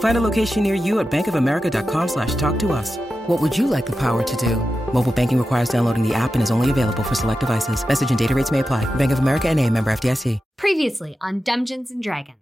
Find a location near you at bankofamerica.com slash talk to us. What would you like the power to do? Mobile banking requires downloading the app and is only available for select devices. Message and data rates may apply. Bank of America and a member FDIC. Previously on Dungeons and Dragons.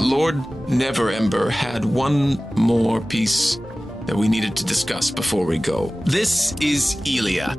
Lord Neverember had one more piece that we needed to discuss before we go. This is Elia.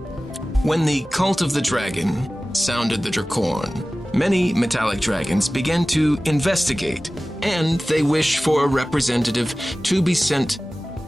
When the cult of the dragon sounded the Draakhorn, many metallic dragons began to investigate, and they wish for a representative to be sent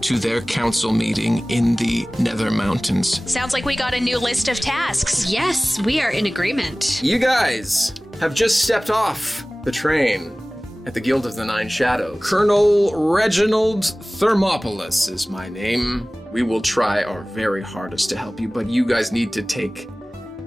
to their council meeting in the Nether Mountains. Sounds like we got a new list of tasks. Yes, we are in agreement. You guys have just stepped off the train at the Guild of the Nine Shadows. Colonel Reginald Thermopolis is my name. We will try our very hardest to help you, but you guys need to take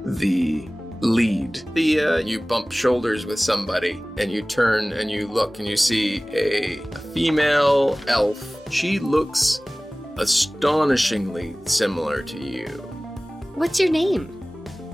the lead. The uh, you bump shoulders with somebody, and you turn and you look, and you see a, a female elf. She looks astonishingly similar to you. What's your name?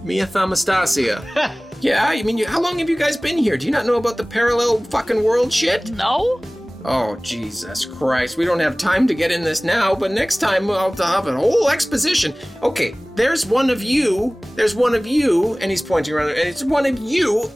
Mia Thamastasia. yeah, I mean, you, how long have you guys been here? Do you not know about the parallel fucking world shit? No? Oh, Jesus Christ. We don't have time to get in this now, but next time I'll have a whole exposition. Okay, there's one of you. There's one of you, and he's pointing around, and it's one of you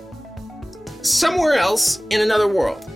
somewhere else in another world.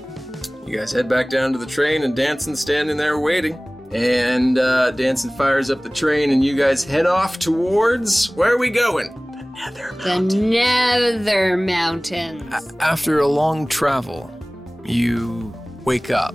You guys head back down to the train, and Danson's standing there waiting. And uh, Danson fires up the train, and you guys head off towards where are we going? The Nether The Nether Mountains. After a long travel, you wake up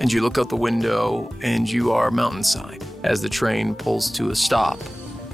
and you look out the window and you are mountainside as the train pulls to a stop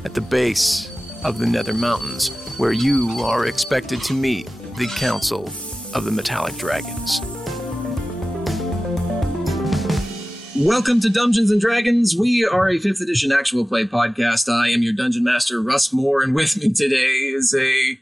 at the base of the Nether Mountains, where you are expected to meet the Council of the Metallic Dragons. Welcome to Dungeons and Dragons. We are a 5th edition actual play podcast. I am your dungeon master, Russ Moore, and with me today is a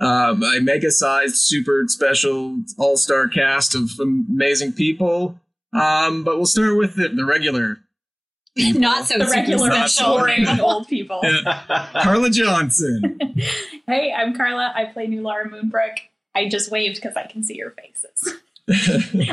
um, a mega sized, super special, all star cast of amazing people. Um, but we'll start with the, the regular. people. Not so the super regular special. boring old people. Carla Johnson. hey, I'm Carla. I play new Lara Moonbrook. I just waved because I can see your faces.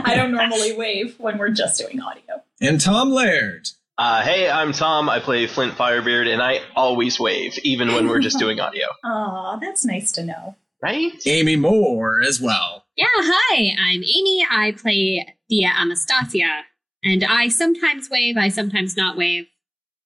I don't normally wave when we're just doing audio. and Tom Laird. Uh, hey, I'm Tom. I play Flint Firebeard, and I always wave, even when we're just doing audio. Aw, that's nice to know. Right? Amy Moore as well. Yeah, hi, I'm Amy. I play Thea Anastasia. And I sometimes wave, I sometimes not wave.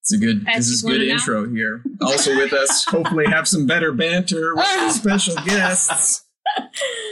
It's a good. As this is wanna good know. intro here. Also with us, hopefully have some better banter with some special guests.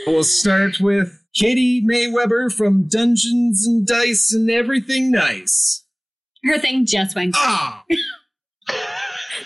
We'll start with Katie May Mayweber from Dungeons and Dice and Everything Nice. Her thing just went. Ah,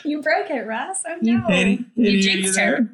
You broke it, Russ. Oh You no. Katie, You Katie, are jinxed there? her.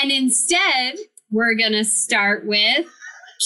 And instead, we're gonna start with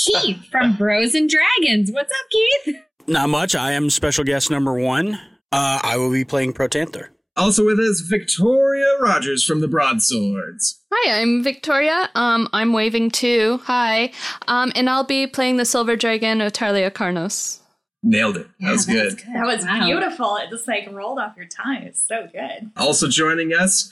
Keith from Bros and Dragons. What's up, Keith? Not much. I am special guest number one. Uh, I will be playing Protanther. Also with us, Victoria Rogers from the Broadswords. Hi, I'm Victoria. Um, I'm waving too. Hi. Um, and I'll be playing the Silver Dragon of Tarlia Carnos. Nailed it. That was good. That was Wow. beautiful. It just like rolled off your tongue. It's so good. Also joining us,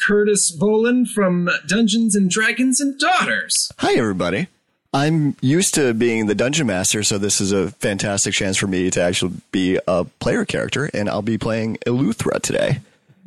Curtis Boland from Dungeons and Dragons and Daughters. Hi, everybody. I'm used to being the dungeon master, so this is a fantastic chance for me to actually be a player character, and I'll be playing Eleuthera today.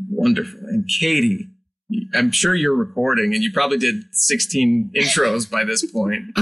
Wonderful. And Katie, I'm sure you're recording and you probably did 16 intros by this point.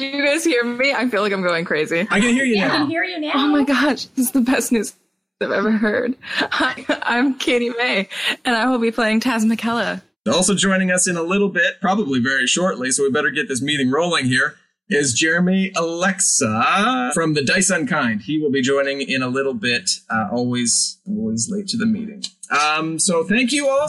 you guys hear me? I feel like I'm going crazy. I can hear you I now. can hear you now. Oh my gosh, this is the best news I've ever heard. Hi, I'm Katie May, and I will be playing Tazmikella. Also joining us in a little bit, probably very shortly, so we better get this meeting rolling here, is Jeremy Alexa from the Dice Unkind. He will be joining in a little bit, uh, always, always late to the meeting. Um, so thank you all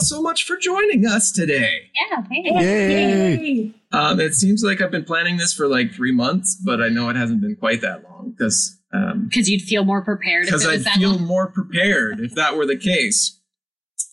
so much for joining us today. Yeah, hey. Um, it seems like I've been planning this for like three months, but I know it hasn't been quite that long because um, Because you'd feel more prepared if because I was that feel long. more prepared if that were the case.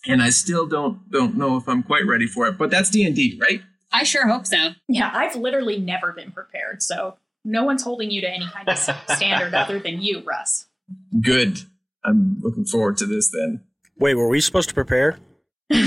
And I still don't don't know if I'm quite ready for it. But that's D and D, right? I sure hope so. Yeah, I've literally never been prepared, so no one's holding you to any kind of standard other than you, Russ. Good. I'm looking forward to this then. Wait, were we supposed to prepare?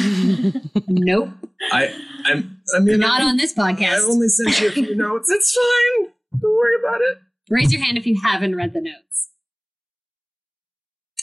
Nope. I I'm I mean Not I, on this podcast. I podcast. only sent you a few notes. It's fine. Don't worry about it. Raise your hand if you haven't read the notes.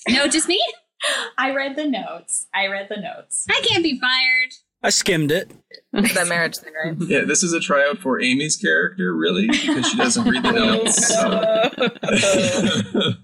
No, just me? I read the notes. I read the notes. I can't be fired. I skimmed it. that marriage thing, right? Yeah, this is a tryout for Amy's character, really, because she doesn't read the notes. so.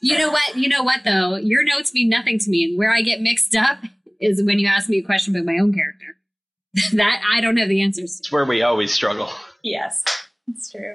You know what? You know what though? Your notes mean nothing to me, and where I get mixed up is when you ask me a question about my own character. that I don't have the answers to. It's where we always struggle. Yes, it's true.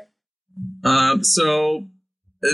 Um, so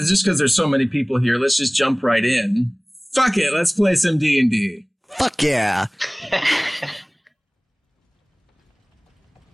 just because there's so many people here, let's just jump right in. Fuck it, let's play some D and D. Fuck yeah.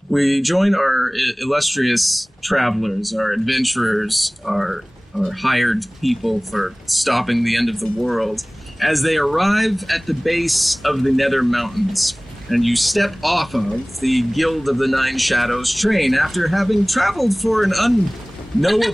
We join our illustrious travelers, our adventurers, our our hired people for stopping the end of the world, as they arrive at the base of the Nether Mountains. And you step off of the Guild of the Nine Shadows train after having traveled for an unknowable.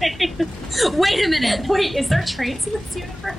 Wait a minute. Wait, is there trains in this universe?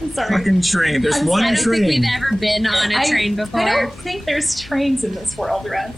I'm sorry. fucking train. There's I'm one I don't train. think we've ever been on a I- train before. I don't think there's trains in this world, Russ.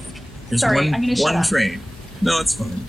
There's Sorry, one, I'm gonna shut one up. train. No, it's fine.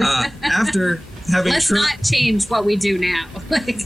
Uh, after having Let's tra- not change what we do now. like,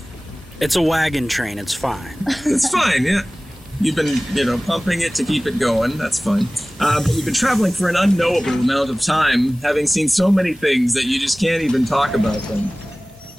It's a wagon train. It's fine. It's fine, yeah. You've been, you know, pumping it to keep it going. That's fine. Uh, but you've been traveling for an unknowable amount of time, having seen so many things that you just can't even talk about them.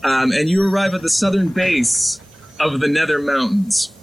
Um, and you arrive at the southern base of the Nether Mountains.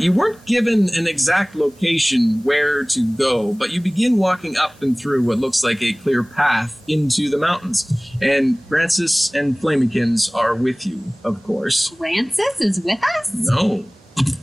You weren't given an exact location where to go, but you begin walking up and through what looks like a clear path into the mountains. And Francis and Flamikins are with you, of course. Francis is with us? No.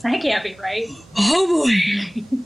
That can't be right. Oh boy.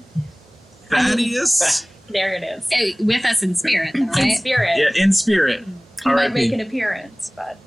Thaddeus? There it is. Hey, with us in spirit, though, In spirit. Yeah, in spirit. He might make R.I.P. an appearance, but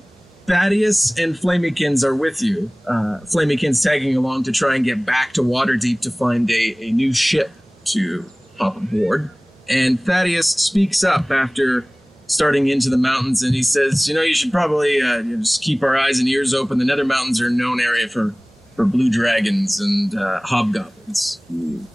Thaddeus and Flamikins are with you. Uh, Flamikins tagging along to try and get back to Waterdeep to find a, a new ship to hop aboard. And Thaddeus speaks up after starting into the mountains and he says, You know, you should probably uh, you know, just keep our eyes and ears open. The Nether Mountains are a known area for, for blue dragons and uh, hobgoblins. You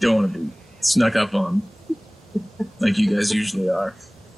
don't want to be snuck up on like you guys usually are.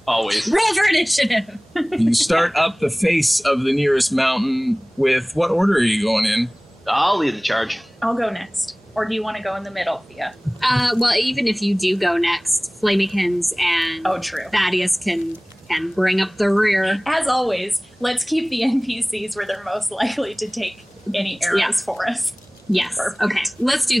Always. Roll for initiative. you start up the face of the nearest mountain with what order are you going in? I'll lead the charge. I'll go next. Or do you want to go in the middle, Thea? Uh, well, even if you do go next, Flamikins and Oh, true. Thaddeus can can bring up the rear. As always, let's keep the NPCs where they're most likely to take any arrows Yeah. for us. Yes. Perfect. Okay. Let's do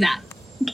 that.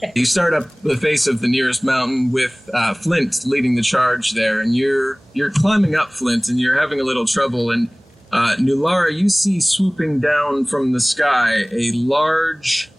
You start up the face of the nearest mountain with uh, Flint leading the charge there, and you're you're climbing up Flint, and you're having a little trouble. And uh, Nulara, you see swooping down from the sky a large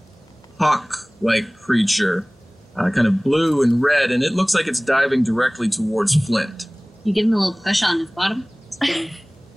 hawk-like creature, uh, kind of blue and red, and it looks like it's diving directly towards Flint. You give him a little push on his bottom.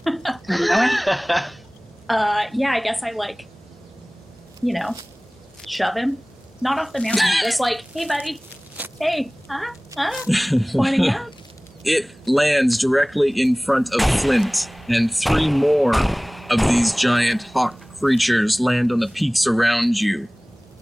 Uh, yeah, I guess I like, you know, shove him. Not off the mountain, just like, hey, buddy. Hey, huh? Huh? Pointing out. It lands directly in front of Flint, and three more of these giant hawk creatures land on the peaks around you.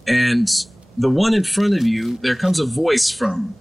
And the one in front of you, there comes a voice from,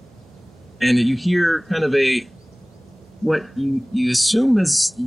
and you hear kind of a what you you assume is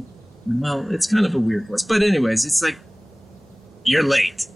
well, it's kind of a weird voice, but anyways, it's like you're late.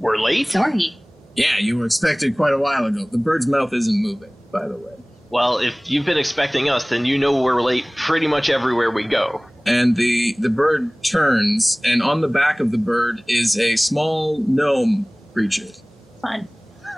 We're late? Sorry. Yeah, you were expected quite a while ago. The bird's mouth isn't moving, by the way. Well, if you've been expecting us, then you know we're late pretty much everywhere we go. and the the bird turns and on the back of the bird is a small gnome creature Fun.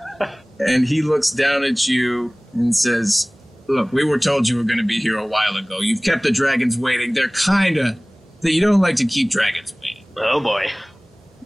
and he looks down at you and says, Look, we were told you were going to be here a while ago. You've kept the dragons waiting. They're kind of. that You don't like to keep dragons waiting. Oh boy.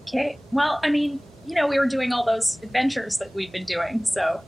Okay. Well, I mean, you know, we were doing all those adventures that we've been doing, so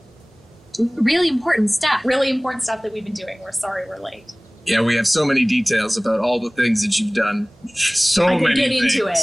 Really important stuff. really important stuff that we've been doing. We're sorry we're late. Yeah, we have so many details about all the things that you've done. So I can many get things. into it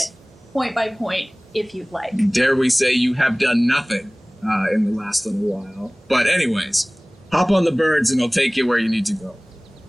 point by point if you'd like. Dare we say you have done nothing uh, in the last little while. But, anyways, hop on the birds and I'll take you where you need to go.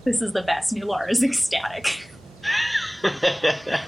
This is the best. New Lara's ecstatic.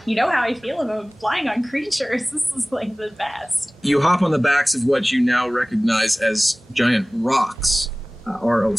you know how I feel about flying on creatures. This is like the best. You hop on the backs of what you now recognize as giant rocks, uh, ROC.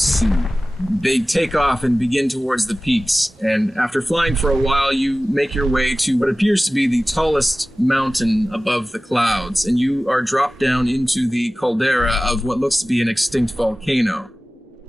They take off and begin towards the peaks, and after flying for a while, you make your way to what appears to be the tallest mountain above the clouds, and you are dropped down into the caldera of what looks to be an extinct volcano.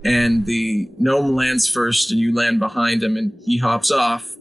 And the gnome lands first, and you land behind him, and he hops off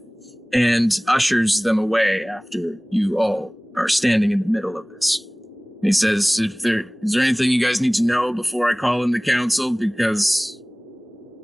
and ushers them away after you all are standing in the middle of this. And he says, "If there is there anything you guys need to know before I call in the council, because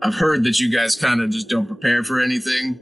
I've heard that you guys kind of just don't prepare for anything."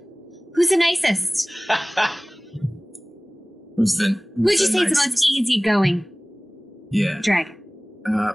Who's the nicest? Who's the? who's Would you the say it's the most easygoing Yeah. dragon? Uh,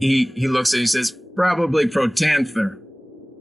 he he looks and he says, "Probably Protanther,"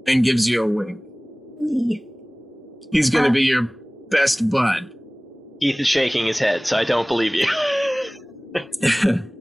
and gives you a wink. He's gonna be your best bud. Keith is shaking his head, so I don't believe you.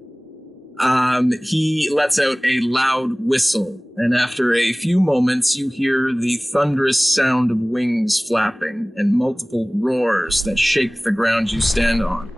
Um, he lets out a loud whistle, and after a few moments, you hear the thunderous sound of wings flapping and multiple roars that shake the ground you stand on.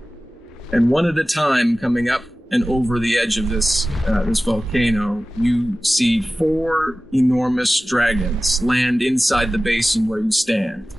And one at a time, coming up and over the edge of this uh, this volcano, you see four enormous dragons land inside the basin where you stand.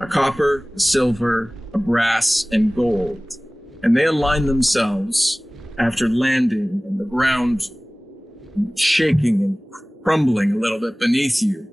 A copper, a silver, a brass, and gold. And they align themselves after landing and the ground shaking and crumbling a little bit beneath you.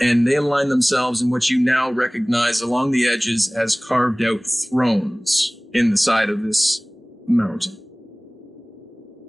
And they align themselves in what you now recognize along the edges as carved out thrones in the side of this mountain.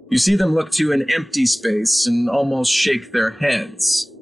You see them look to an empty space and almost shake their heads.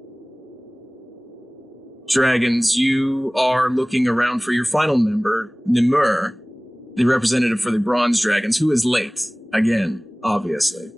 Dragons, you are looking around for your final member, Nimur, the representative for the Bronze Dragons, who is late. Again, obviously.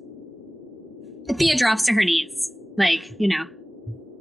Thea drops to her knees. Like, you know,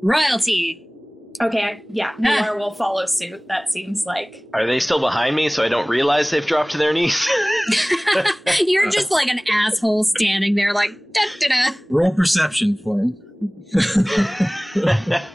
royalty. Okay, I, yeah, New will follow suit. That seems like Are they still behind me so I don't realize they've dropped to their knees? You're just like an asshole standing there, like, da da da. Roll perception, Flame.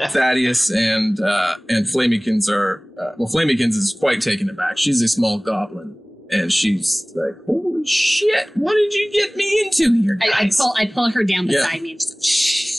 Thaddeus and uh, and Flamikins are uh, well. Flamikins is quite taken aback. She's a small goblin, and she's like, "Holy shit! What did you get me into here, I, I pull I pull her down Yeah. beside me and just shh.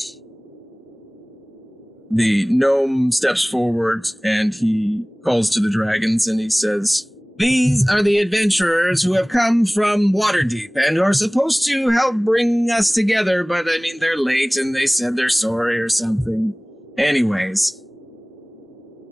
The gnome steps forward and he calls to the dragons and he says, These are the adventurers who have come from Waterdeep and are supposed to help bring us together, but I mean, they're late and they said they're sorry or something. Anyways,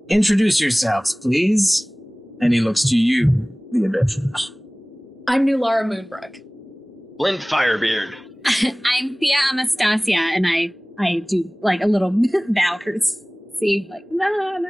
introduce yourselves, please. And he looks to you, the adventurers. I'm New Lara Moonbrook. Flint Firebeard. I'm Thea Anastasia, and I I do like a little bow see like nah, nah.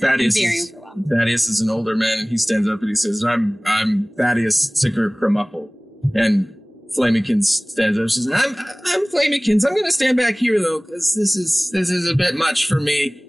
Thaddeus is. Thaddeus is an older man, and he stands up and he says, "I'm I'm Thaddeus Sicker Crumupple." And Flamikins stands up and says, "I'm I'm Flamikins. I'm going to stand back here though, because this is this is a bit much for me."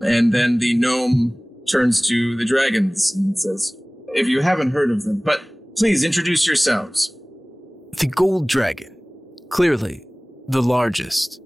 And then the gnome turns to the dragons and says, "If you haven't heard of them, but please introduce yourselves." The gold dragon, clearly the largest,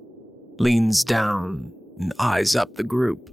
leans down and eyes up the group.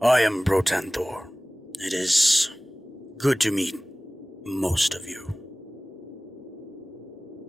I am Protanther. It is good to meet most of you.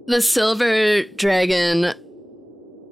The silver dragon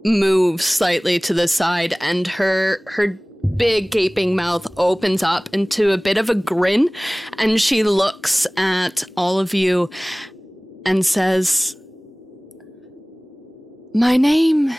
moves slightly to the side and her her big gaping mouth opens up into a bit of a grin and she looks at all of you and says My name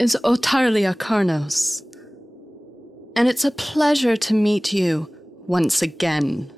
is Otarlia Karnos and it's a pleasure to meet you once again.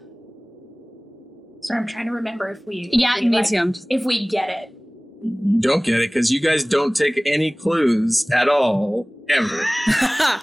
So I'm trying to remember if we Yeah, if we, me like, too. Just- If we get it, You don't get it because you guys don't take any clues at all, ever.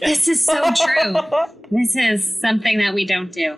This is so true. this is something that we don't do.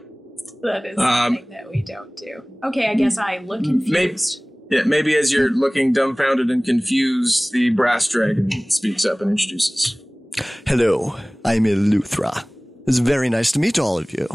That is Um, something that we don't do. Okay, I guess I look confused. Maybe, yeah, maybe as you're looking dumbfounded and confused, the brass dragon speaks up and introduces. Hello, I'm Eleuthera. It's very nice to meet all of you.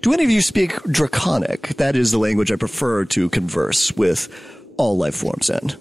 Do any of you speak Draconic? That is the language I prefer to converse with all life forms in.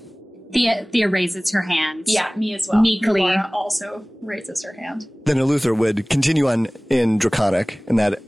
Thea, Thea raises her hand. Yeah, me as well. Meekly. Laura also raises her hand. Then Eleuther would continue on in Draconic and that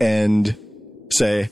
and say,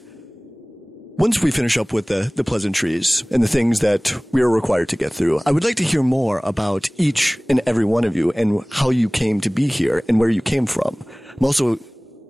once we finish up with the, the pleasantries and the things that we are required to get through, I would like to hear more about each and every one of you and how you came to be here and where you came from. I'm also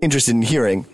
interested in hearing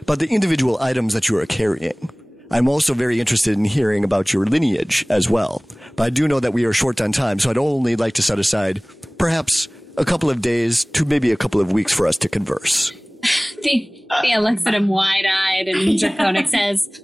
about the individual items that you are carrying. I'm also very interested in hearing about your lineage as well. But I do know that we are short on time, so I'd only like to set aside perhaps a couple of days to maybe a couple of weeks for us to converse. Thea, Thea looks at him wide eyed and Draconic says,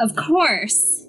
Of course.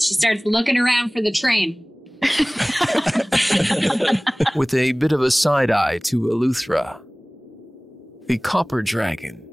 She starts looking around for the train. With a bit of a side eye to Eleuthera, the copper dragon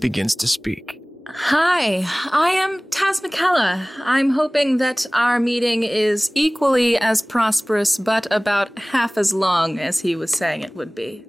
begins to speak. Hi, I am Tazmikella. I'm hoping that our meeting is equally as prosperous, but about half as long as he was saying it would be.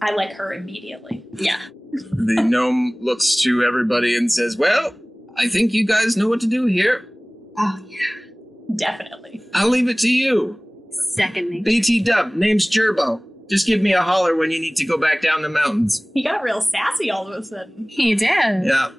I like her immediately. Yeah. The gnome looks to everybody and says, Well, I think you guys know what to do here. Oh, yeah. Definitely. I'll leave it to you. Second me. BT Dub, name's Gerbo. Just give me a holler when you need to go back down the mountains. He got real sassy all of a sudden. He did. Yeah.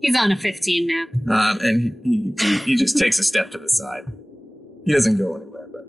He's on a 15 now. Um, and he, he, he just takes a step to the side. He doesn't go anywhere, but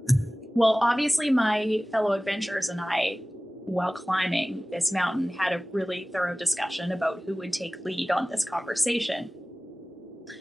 Well, obviously, my fellow adventurers and I, while climbing this mountain, had a really thorough discussion about who would take lead on this conversation.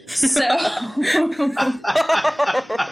So,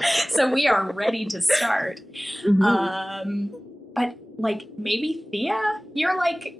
so we are ready to start. Um, but like maybe Thea, you're like,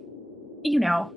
you know,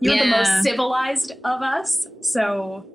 you're the most civilized of us. So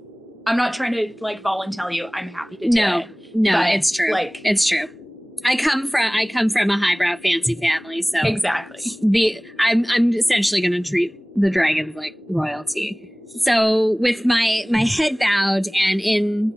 I'm not trying to like volunteer you. I'm happy to do No, it. no, But, it's true. Like it's true. I come from I come from a highbrow fancy family, so exactly. the I'm I'm essentially going to treat the dragons like royalty. So with my my head bowed and in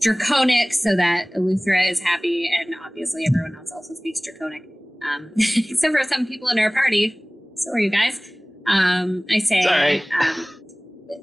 draconic, so that Eleuthera is happy, and obviously everyone else also speaks draconic, um, except for some people in our party. So are you guys? Um, I say, um,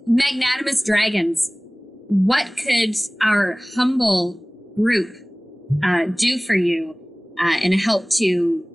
magnanimous dragons. What could our humble group uh, do for you uh, and help to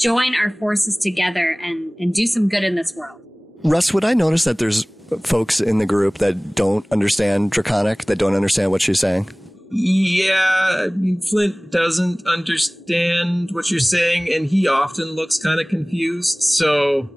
join our forces together and, and do some good in this world. Russ, would I notice that there's folks in the group that don't understand Draconic, that don't understand what she's saying? Yeah, I mean, Flint doesn't understand what you're saying, and he often looks kind of confused. So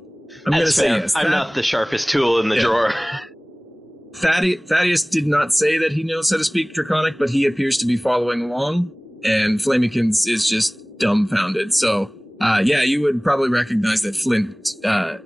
I'm going to say fair. yes. I'm That- not the sharpest tool in the Yeah. drawer. Thaddeus, Thaddeus did not say that he knows how to speak Draconic, but he appears to be following along, and Flamikins is just dumbfounded. So, uh, yeah, you would probably recognize that Flint uh,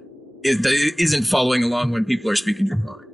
is, that isn't following along when people are speaking Draconic.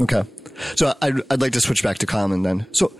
Okay. So I'd, I'd like to switch back to common then. So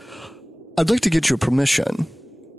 I'd like to get your permission.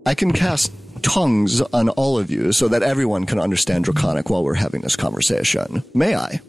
I can cast tongues on all of you so that everyone can understand Draconic while we're having this conversation. May I?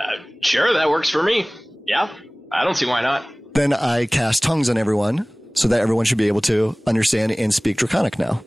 Uh, sure, that works for me. Yeah, I don't see why not. Then I cast tongues on everyone so that everyone should be able to understand and speak Draconic now.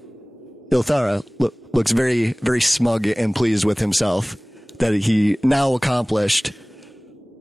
Eleuthera lo- looks very, very smug and pleased with himself that he now accomplished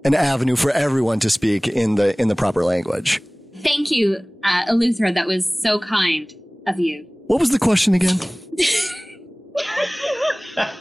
an avenue for everyone to speak in the in the proper language. Thank you, uh, Eleuthera. That was so kind of you. What was the question again?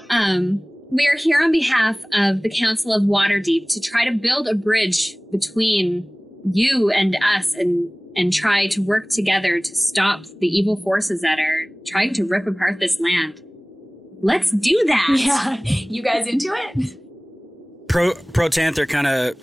Um, we are here on behalf of the Council of Waterdeep to try to build a bridge between you and us and and try to work together to stop the evil forces that are trying to rip apart this land. Let's do that. Yeah, you guys into it? Pro Protanther kind of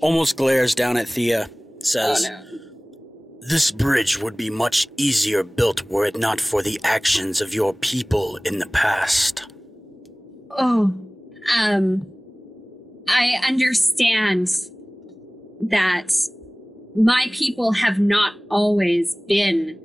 almost glares down at Thea. Says, "This bridge would be much easier built were it not for the actions of your people in the past." Oh, um, I understand that my people have not always been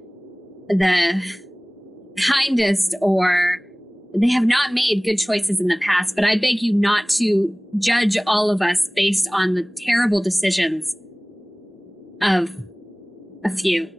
the kindest or they have not made good choices in the past, but I beg you not to judge all of us based on the terrible decisions of a few.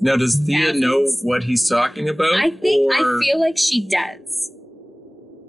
Now, does Thea know what he's talking about? I think, I feel like she does.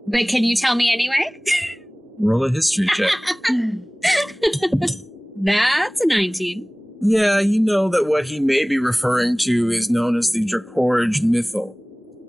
But can you tell me anyway? roll a history check. That's a 19. yeah, you know that what he may be referring to is known as the Dracorage Mythal.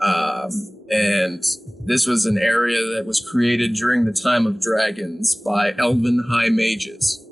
Um, and this was an area that was created during the time of dragons by elven high mages.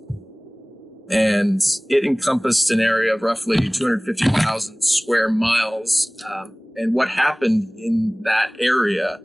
And it encompassed an area of roughly 250,000 square miles. Um, and what happened in that area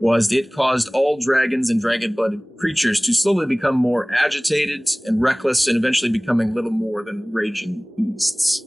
was it caused all dragons and dragon blooded creatures to slowly become more agitated and reckless and eventually becoming little more than raging beasts.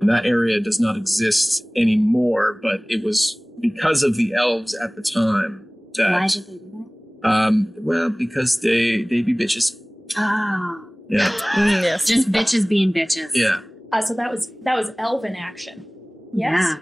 And that area does not exist anymore, but it was because of the elves at the time that. Why did they do Um, well, because they they be bitches. that? Ah. Yeah. yes. Just bitches being bitches. Yeah. Uh, so that was that was elven action. Yes.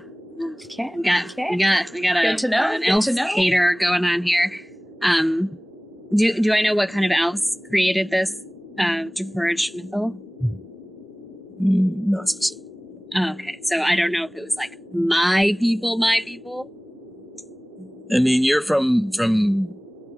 Okay. We got, Okay. we got, we got a, Good to know, an good elf to know. hater going on here. Um, do, do I know what kind of elves created this uh, Dracorage mythal? Mm, not specific. Oh, okay, so I don't know if it was like my people, my people. I mean, you're from from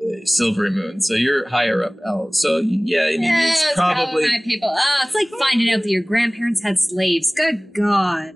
uh, Silverymoon, so you're higher up elves. So yeah, I mean, Yeah, it's it's probably my people. Oh, it's like finding out that your grandparents had slaves. Good God.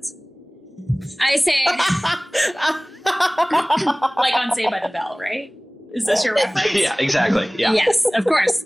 I say, like on Saved by the Bell, right? Is this your reference? yeah, exactly. Yeah. yes, of course.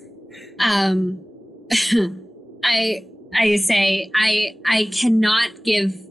Um, I I say I I cannot give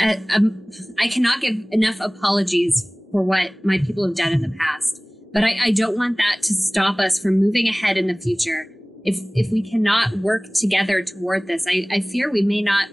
a, um, I cannot give enough apologies for what my people have done in the past, but I, I don't want that to stop us from moving ahead in the future. If if we cannot work together toward this, I, I fear we may not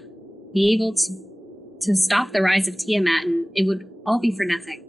be able to to stop the rise of Tiamat, and it would all be for nothing.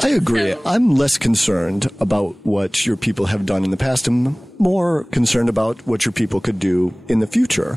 I agree. I'm less concerned about what your people have done in the past. I'm more concerned about what your people could do in the future,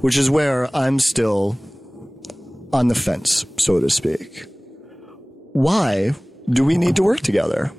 which is where I'm still on the fence, so to speak. Why do we need to work together?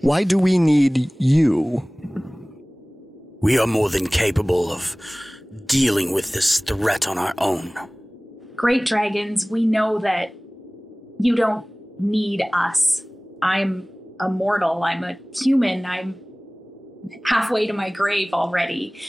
Why do we need you? We are more than capable of dealing with this threat on our own. Great dragons, we know that you don't need us. I'm a mortal. I'm a human. I'm halfway to my grave already.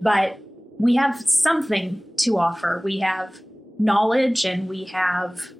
But we have something to offer. We have knowledge and we have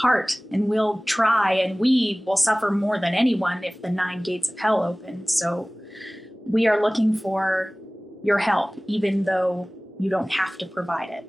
heart, and we'll try, and we will suffer more than anyone if the nine gates of hell open. So we are looking for your help, even though you don't have to provide it.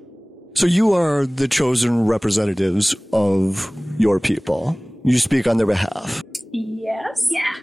So you are the chosen representatives of your people. You speak on their behalf. Yes. Yeah.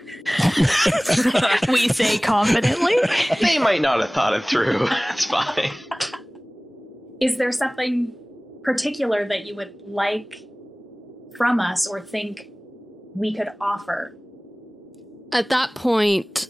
we say confidently. They might not have thought it through. It's fine. Is there something particular that you would like from us or think we could offer? At that point,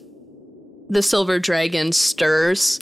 the silver dragon stirs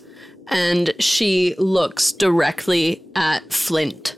and she looks directly at Flint.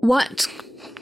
What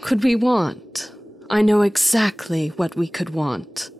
could we want? I know exactly what we could want.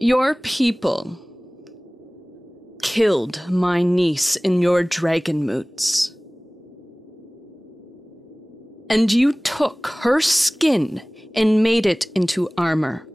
Your people killed my niece in your dragon moots. And you took her skin and made it into armor.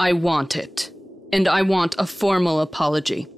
I want it, and I want a formal apology.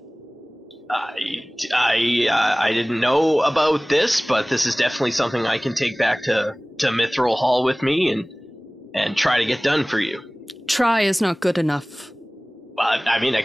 I, I, uh, I didn't know about this, but this is definitely something I can take back to, to Mithril Hall with me and and try to get done for you. Try is not good enough. But I mean, I,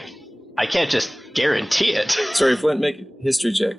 I can't just guarantee it. Sorry, Flint, make a history check.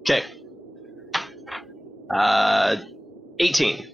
Okay. Uh, 18.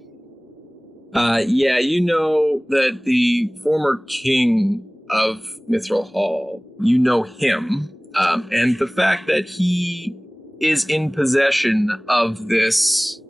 Uh, yeah, you know that the former king of Mithril Hall, you know him, um, and the fact that he is in possession of this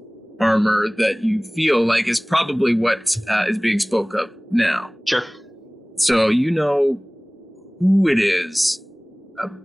armor that you feel like is probably what uh, is being spoke of now. Sure. So you know who it is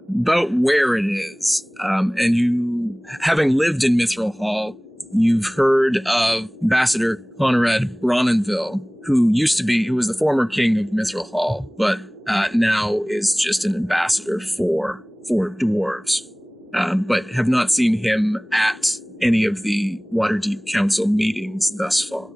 about where it is. Um, and you, having lived in Mithril Hall, you've heard of Ambassador Connerad Brawnanvil, who used to be, who was the former king of Mithril Hall, but uh, now is just an ambassador for for dwarves. Um, but have not seen him at any of the Waterdeep Council meetings thus far. All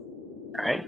right.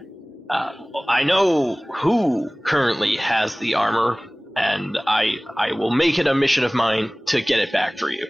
Uh, I know who currently has the armor, and I I will make it a mission of mine to get it back for you.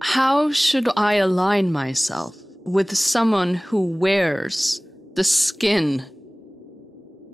How should I align myself with someone who wears the skin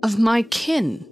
of my kin?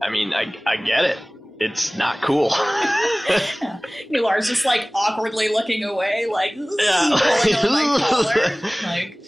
I mean, I I get it. It's not cool. Nular's just like awkwardly looking away, like Yeah. pulling on my collar. Like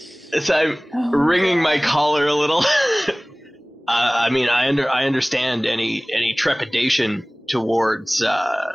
So I'm Oh, wringing my collar a little. uh, I mean, I under I understand any any trepidation towards uh,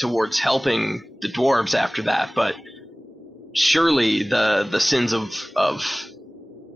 towards helping the dwarves after that, but surely the the sins of of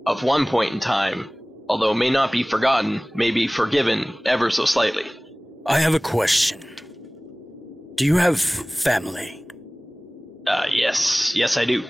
of one point in time, although may not be forgotten, may be forgiven ever so slightly. I have a question. Do you have family? Uh, yes, yes, I do.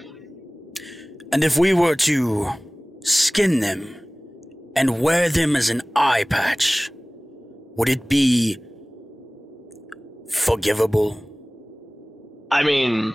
And if we were to skin them and wear them as an eye patch, would it be forgivable? I mean,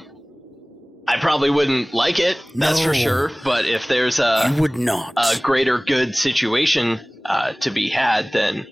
I probably wouldn't like it. That's for sure. But if there's a You would not. a greater good situation uh, to be had, then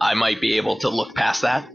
I might be able to look past that.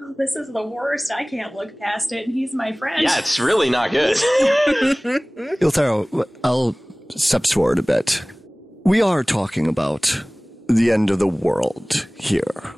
oh, this is the worst. I can't look past it, and he's my friend. Yeah, it's really not good. Eleuthera, I'll step forward a bit. We are talking about the end of the world here.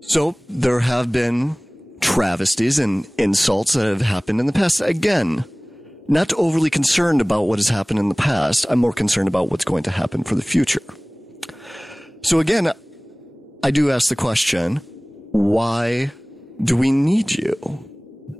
So there have been travesties and insults that have happened in the past. Again, not overly concerned about what has happened in the past. I'm more concerned about what's going to happen for the future. So again, I do ask the question, why do we need you?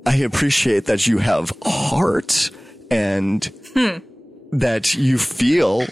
I appreciate that you have heart and hmm. that you feel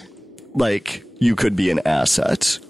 like you could be an asset.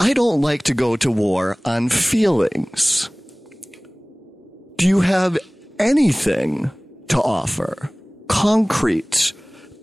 I don't like to go to war on feelings. Do you have anything to offer? Concrete.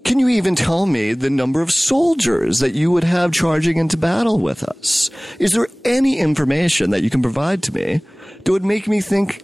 Can you even tell me the number of soldiers that you would have charging into battle with us? Is there any information that you can provide to me that would make me think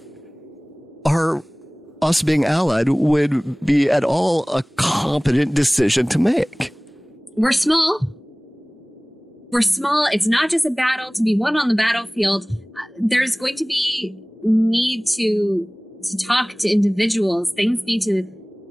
our us being allied would be at all a competent decision to make? We're small. We're small. It's not just a battle to be won on the battlefield. Uh, There's going to be need to to talk to individuals. Things need to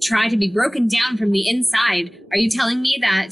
try to be broken down from the inside. Are you telling me that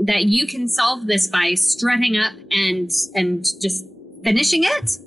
that you can solve this by strutting up and and just finishing it?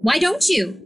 Why don't you?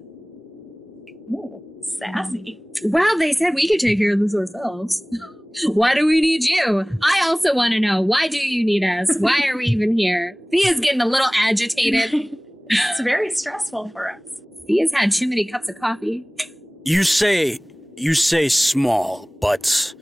Ooh, sassy. Well, they said we could take care of this ourselves. Why do we need you? I also want to know why do you need us? Why are we even here? Thea's getting a little agitated. It's very stressful for us. Thea's had too many cups of coffee. You say you say small, but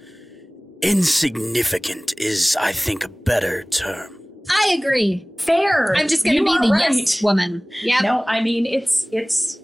insignificant is, I think, a better term. I agree. Fair. I'm just going to be are the right. yes woman. Yeah. No, I mean it's it's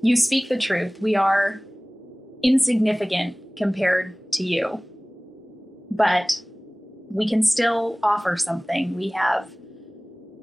you speak the truth. We are insignificant compared to you. But we can still offer something. We have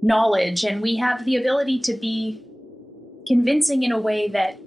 knowledge and we have the ability to be convincing in a way that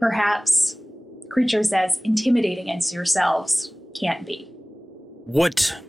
perhaps creatures as intimidating as yourselves can't be. What,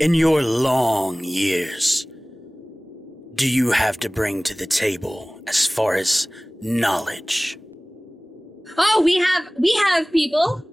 in your long years, do you have to bring to the table as far as knowledge? Oh, we have we have people.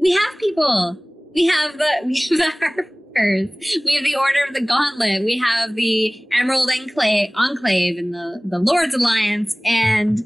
We have people. We have the we have the harpers. We have the Order of the Gauntlet. We have the Emerald Enclave, Enclave and the the Lords Alliance, and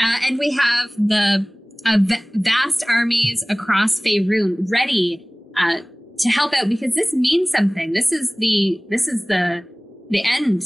uh, and we have the uh, v- vast armies across Faerun ready uh, to help out because this means something. This is the this is the the end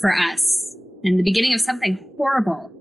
for us and the beginning of something horrible.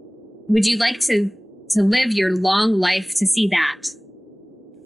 Would you like to to live your long life to see that?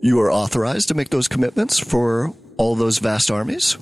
You are authorized to make those commitments for all those vast armies?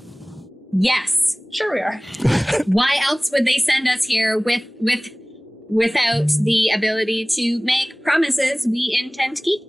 Yes. Sure we are. Why else would they send us here with with without the ability to make promises we intend to keep.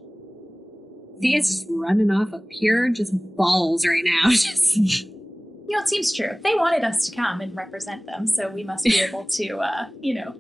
Thea's just running off of pure just balls right now. Just You know, it seems true. They wanted us to come and represent them, so we must be able to, uh, you know.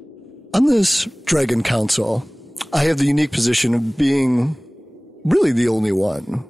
On this Dragon Council, I have the unique position of being really the only one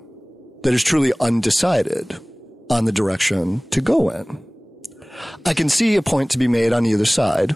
that is truly undecided on the direction to go in. I can see a point to be made on either side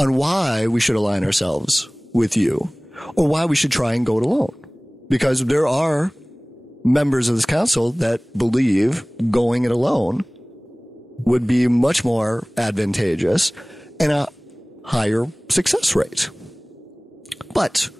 on why we should align ourselves with you or why we should try and go it alone. Because there are members of this council that believe going it alone would be much more advantageous and a higher success rate. But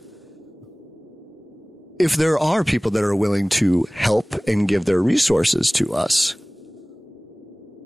if there are people that are willing to help and give their resources to us,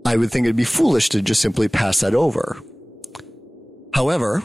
I would think it'd be foolish to just simply pass that over. However,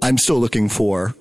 I'm still looking for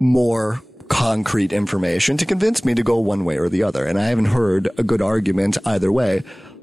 more concrete information to convince me to go one way or the other. And I haven't heard a good argument either way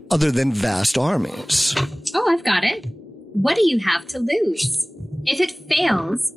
other than vast armies. Oh, I've got it. What do you have to lose? If it fails,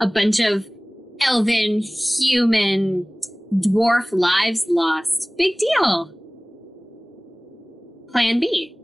a bunch of elven, human, dwarf lives lost. Big deal. Plan B.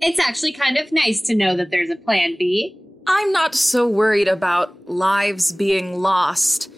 It's actually kind of nice to know that there's a plan B. I'm not so worried about lives being lost.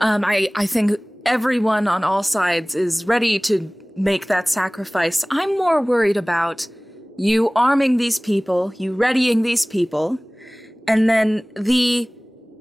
Um, I, I think everyone on all sides is ready to make that sacrifice. I'm more worried about you arming these people, you readying these people, and then the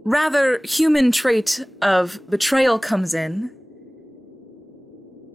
rather human trait of betrayal comes in.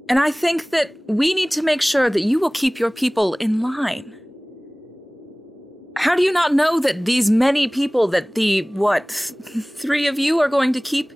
And I think that we need to make sure that you will keep your people in line. How do you not know that these many people that the, what, th- three of you are going to keep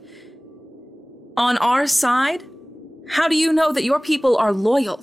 on our side? How do you know that your people are loyal?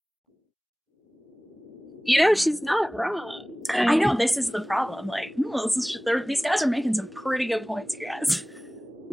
You know, she's not wrong. I know this is the problem. Like, hmm, is, these guys are making some pretty good points, you guys.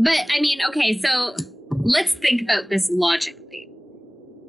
But I mean, okay, so let's think about this logically.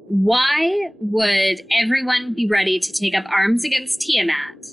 Why would everyone be ready to take up arms against Tiamat?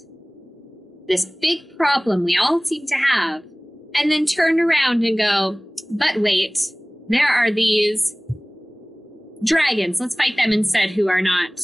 This big problem we all seem to have, and then turn around and go, but wait, there are these dragons. Let's fight them instead who are not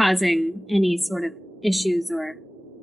causing any sort of issues or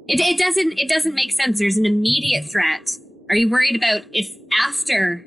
it, it doesn't it doesn't make sense. There's an immediate threat. Are you worried about if after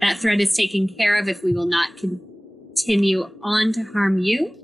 that threat is taken care of, if we will not continue on to harm you?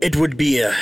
It would be a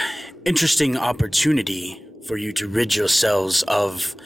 interesting opportunity for you to rid yourselves of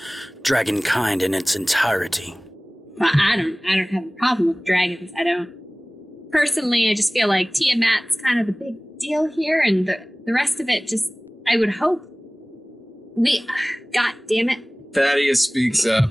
dragonkind in its entirety. But I don't I don't have a problem with dragons. I don't personally I just feel like Tiamat's kind of the big deal here and the, the rest of it just I would hope we God damn it. Thaddeus speaks up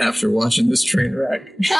after watching this train wreck.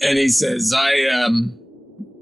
and he says, "I um,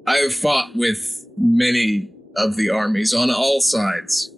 I have fought with many of the armies on all sides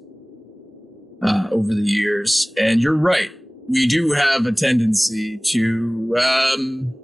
uh, over the years, and you're right. We do have a tendency to um,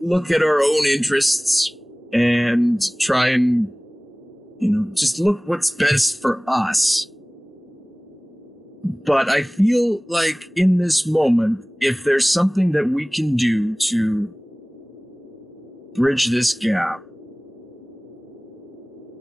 look at our own interests and try and you know just look what's best for us." But I feel like in this moment, if there's something that we can do to bridge this gap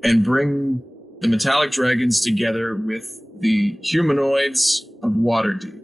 and bring the metallic dragons together with the humanoids of Waterdeep,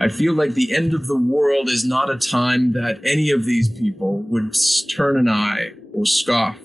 I feel like the end of the world is not a time that any of these people would turn an eye or scoff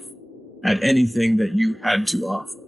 at anything that you had to offer.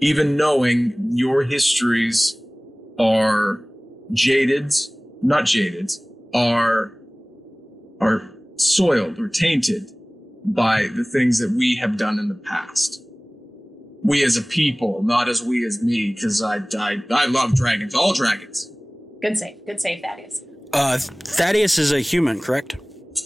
Even knowing your histories are jaded, not jaded, are are soiled or tainted by the things that we have done in the past. we as a people, not as we as me, because I, I I love dragons, all dragons. Good save. Good save, Thaddeus. Uh, Thaddeus is a human, correct?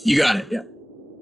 You got it. Yeah.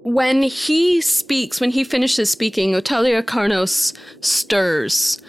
When he speaks, when he finishes speaking, Otaaryliakkarnos stirs.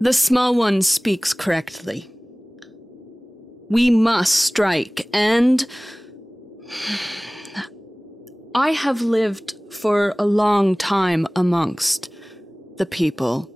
The small one speaks correctly. We must strike, and I have lived for a long time amongst the people.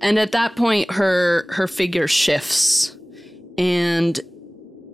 And at that point her her figure shifts and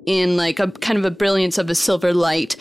in like a kind of a brilliance of a silver light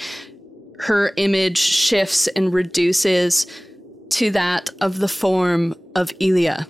her image shifts and reduces to that of the form of Elia.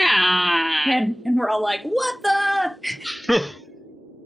Ah. And, and we're all like, what the?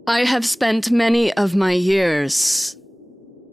I have spent many of my years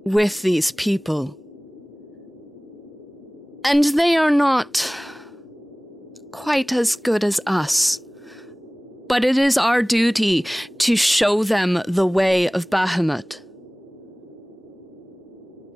with these people. And they are not quite as good as us. But it is our duty to show them the way of Bahamut.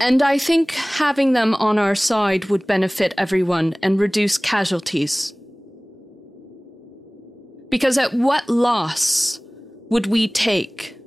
And I think having them on our side would benefit everyone and reduce casualties. Because at what loss would we take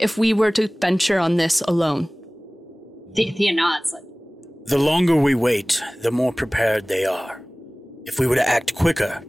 if we were to venture on this alone? Thea nods. Like, The longer we wait, the more prepared they are. If we were to act quicker,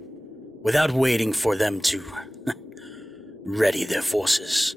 without waiting for them to ready their forces,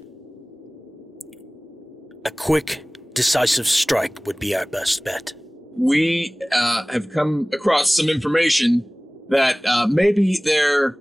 a quick, decisive strike would be our best bet. we uh, have come across some information that uh, maybe they're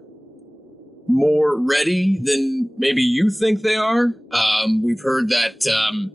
more ready than maybe you think they are. Um, we've heard that um,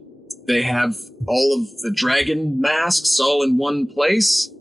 they have all of the dragon masks all in one place.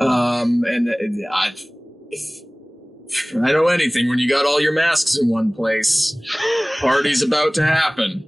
Um, and uh, I, if, I know anything, when you got all your masks in one place, party's about to happen.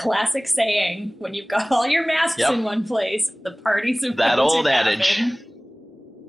Classic saying: when you've got all your masks Yep. in one place, the party's about That to old happen. adage.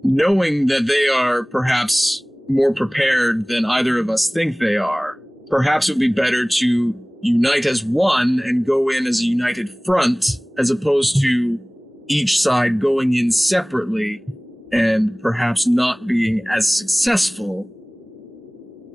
knowing that they are perhaps more prepared than either of us think they are, perhaps it would be better to unite as one and go in as a united front as opposed to each side going in separately and perhaps not being as successful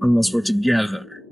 unless we're together.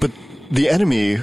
But the enemy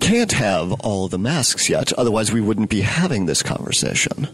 can't have all the masks yet, otherwise we wouldn't be having this conversation.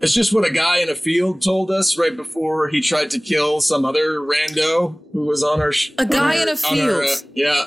It's just what a guy in a field told us right before he tried to kill some other rando who was on our. Sh- A guy on in a on our, uh, field. yeah.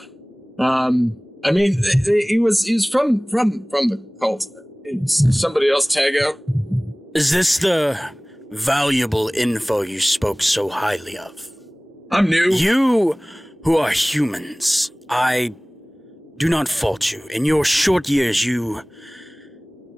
Um. I mean, th- th- he was he was from from from the cult. It's somebody else tag out. Is this the valuable info you spoke so highly of? I'm new. You who are humans, I do not fault you. In your short years, you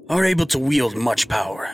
are able to wield much power.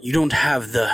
You don't have the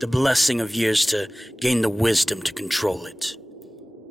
the blessing of years to gain the wisdom to control it.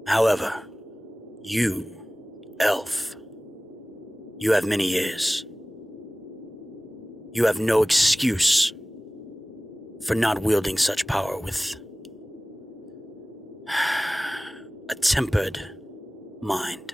However, you, elf, you have many years. You have no excuse for not wielding such power with a tempered mind.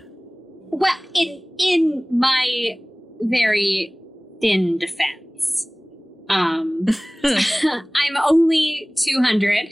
well, in in my very thin defense, um, I'm only 200,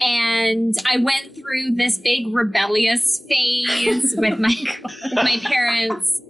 and I went through this big rebellious phase with my with my parents.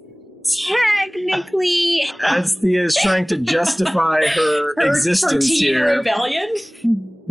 Technically, As Thea is trying to justify her, Her- existence her here, rebellion.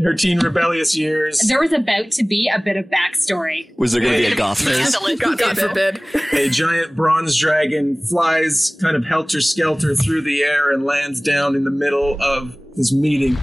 Her teen rebellious years. there was about to be a bit of backstory. Was there going to be a goth phase? God, God forbid. a giant bronze dragon flies kind of helter skelter through the air and lands down in the middle of this meeting.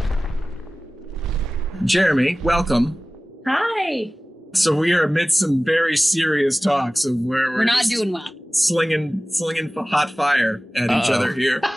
Jeremy, welcome. Hi. So we are amidst some very serious talks of where we're, We're not doing well. slinging slinging f- hot fire at each Uh-oh. other here.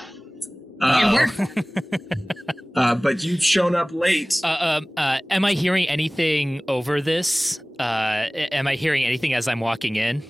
And Uh, uh, but you've shown up late. Uh, um, uh, am I hearing anything over this? Uh, am I hearing anything as I'm walking in?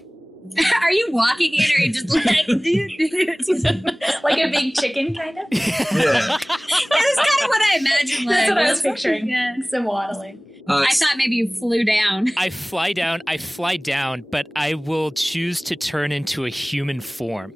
Are you walking in or are you just like like a big chicken, kind of? Yeah. That's kind of what I imagined. Like, That's what I was picturing. yeah. Some waddling. Uh, I thought maybe you flew down. I fly down. I fly down, but I will choose to turn into a human form.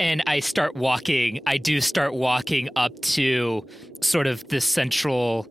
And I start walking. I do start walking up to sort of the central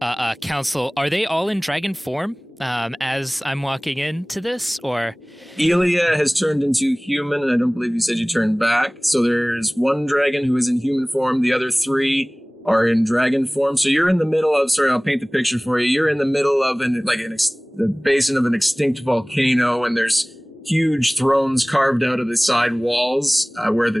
uh, uh, council. Are they all in dragon form um, as I'm walking into this, or Elia has turned into human, and I don't believe you said you turned back. So there's one dragon who is in human form. The other three are in dragon form. So you're in the middle of. Sorry, I'll paint the picture for you. You're in the middle of an like an ex, the basin of an extinct volcano, and there's huge thrones carved out of the side walls uh, where the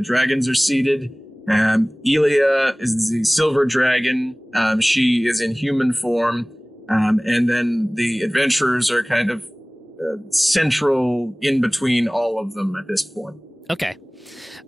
dragons are seated. Um, Elia is the silver dragon. Um, she is in human form. Um, and then the adventurers are kind of uh, central in between all of them at this point. Okay.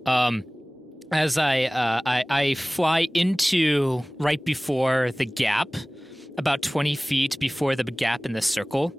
Um, as I, uh, I I fly into right before the gap, about twenty feet before the gap in the circle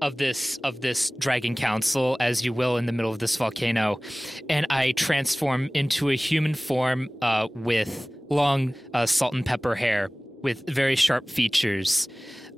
of this of this dragon council, as you will in the middle of this volcano, and I transform into a human form uh, with long uh, salt and pepper hair, with very sharp features.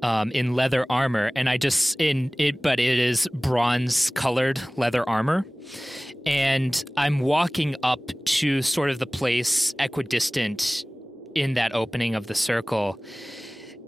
Um, in leather armor, and I just in it, but it is bronze colored leather armor, and I'm walking up to sort of the place equidistant in that opening of the circle,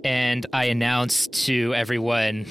and I announce to everyone,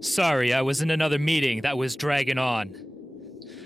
"Sorry, I was in another meeting that was dragging on."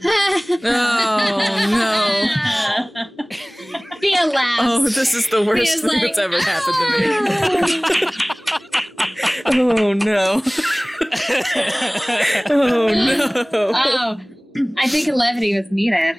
oh no. Thea laughs. Oh, this is the worst Thea's thing like, that's ever happened to me. oh no. oh no. Oh, I think levity was needed.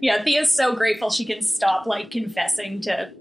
yeah, Thea's so grateful she can stop like confessing to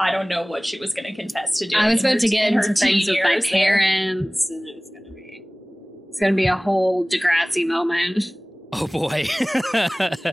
I don't know what she was going to confess to doing. I was about to get into things with my years there. parents, and it was gonna be it's gonna be a whole Degrassi moment. Oh boy.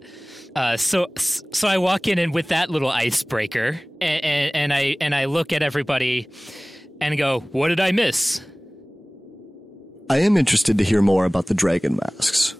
uh, so so I walk in and with that little icebreaker, and, and, and I and I look at everybody, and go, "What did I miss?" I am interested to hear more about the dragon masks.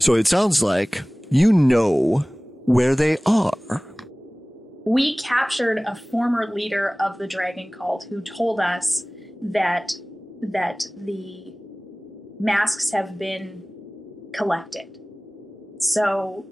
So it sounds like you know where they are. We captured a former leader of the dragon cult who told us that that the masks have been collected. So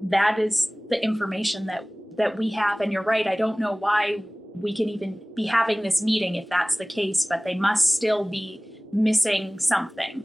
that is the information that that we have. And you're right i don't know why we can even be having this meeting if that's the case but they must still be missing something.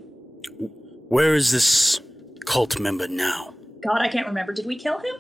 Where is this cult member now? god i can't remember. Did we kill him?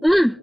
Mm.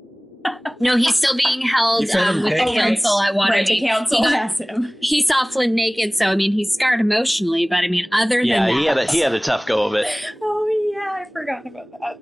No, he's still being held um, with the hanged. council at Waterdeep. Right, the council he, got- him. he saw Flynn naked, so I mean, he's scarred emotionally. But I mean, other Yeah, than he that, had a he had a tough go of it. Oh yeah, I forgot about that.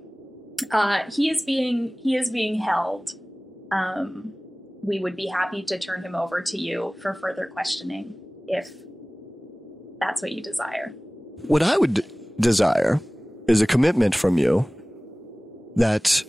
Uh, he is being he is being held. Um, we would be happy to turn him over to you for further questioning if that's what you desire. What I would d- desire is a commitment from you that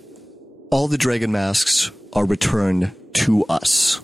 all the dragon masks are returned to us.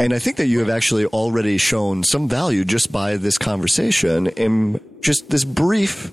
And I think that you have actually already shown some value just by this conversation in just this brief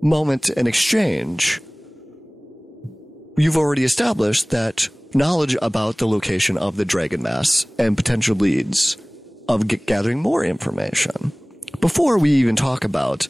moment and exchange. You've already established that knowledge about the location of the dragon mass and potential leads of g- gathering more information. Before we even talk about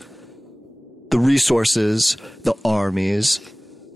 the resources, the armies,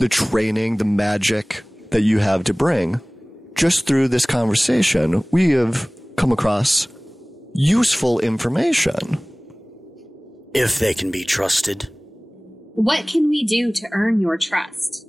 the training, the magic that you have to bring, just through this conversation, we have come across useful information. If they can be trusted. what can we do to earn your trust?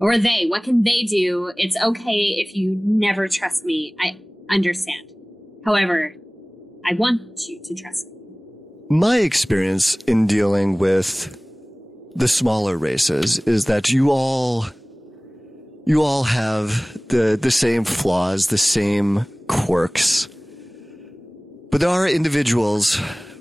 Or they, what can they do? It's okay if you never trust me. I understand. However, I want you to trust me. My experience in dealing with the smaller races is that you all you all have the the same flaws, the same quirks. But there are individuals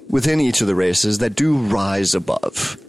within each of the races that do rise above.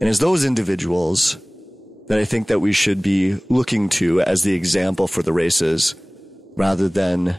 And it's those individuals that I think that we should be looking to as the example for the races rather than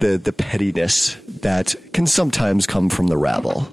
the the pettiness that can sometimes come from the rabble.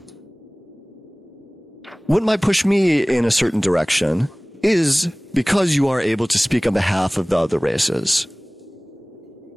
What might push me in a certain direction is because you are able to speak on behalf of the other races.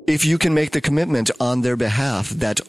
If you can make the commitment on their behalf that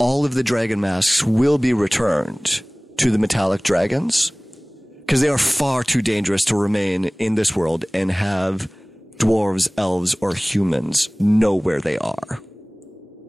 all of the dragon masks will be returned to the metallic dragons, because they are far too dangerous to remain in this world and have dwarves, elves, or humans know where they are.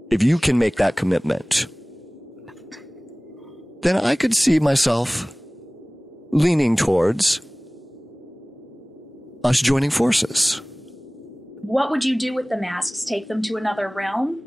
If you can make that commitment, then I could see myself leaning towards us joining forces. What would you do with the masks? Take them to another realm?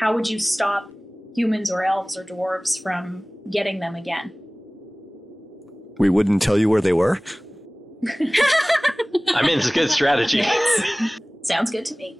How would you stop humans or elves or dwarves from getting them again? We wouldn't tell you where they were. I mean, it's a good strategy. Sounds good to me.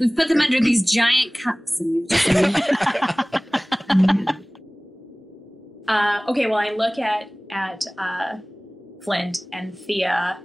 We've put them under these giant cups and we've just Uh, okay, well, I look at at uh, Flint and Thea,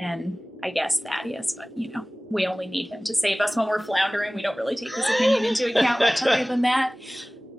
and I guess Thaddeus, but you know, we only need him to save us when we're floundering. We don't really take his opinion into account much other than that.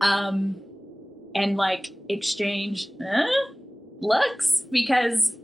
Um, and like exchange uh, looks because,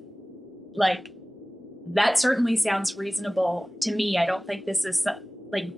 like, that certainly sounds reasonable to me. I don't think this is like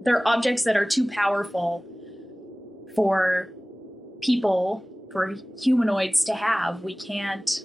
they're objects that are too powerful for people for humanoids to have we can't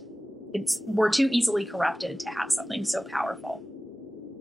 it's we're too easily corrupted to have something so powerful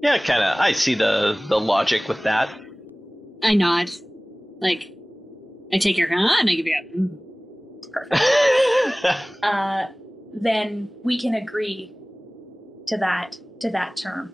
Yeah, kind of. I see the the logic with that. I nod. Like, I take your hand and I give you a. uh, then we can agree to that to that term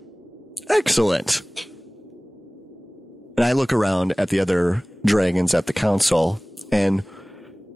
Excellent. And I look around at the other dragons at the council and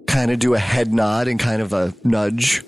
kind of do a head nod and kind of a nudge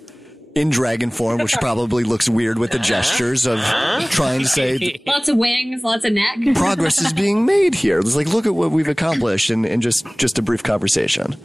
in dragon form, which probably looks weird with the uh-huh. gestures of uh-huh. trying to say Lots of wings, lots of neck. progress is being made here. It's like, look at what we've accomplished in, in just, just a brief conversation.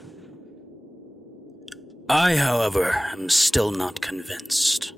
I, however, am still not convinced.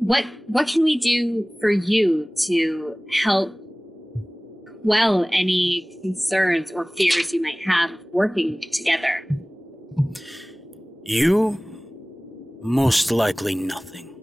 What what can we do for you to help quell any concerns or fears you might have working together? You? Most likely nothing.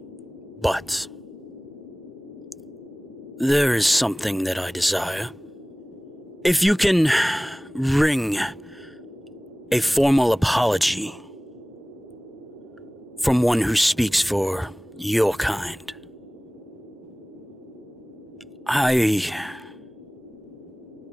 But. There is something that I desire. If you can wring a formal apology from one who speaks for your kind, I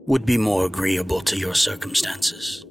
would be more agreeable to your circumstances.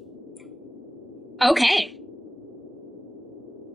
Okay.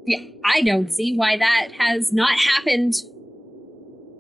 Yeah, I don't see why that has not happened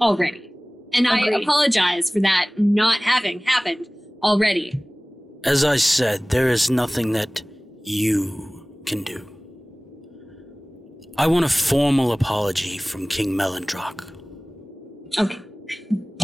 already. And I apologize for that not having happened already. As I said, there is nothing that you can do. I want a formal apology from King Melandrach. Okay.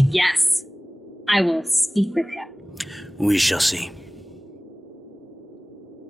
Yes. I will speak with him. We shall see.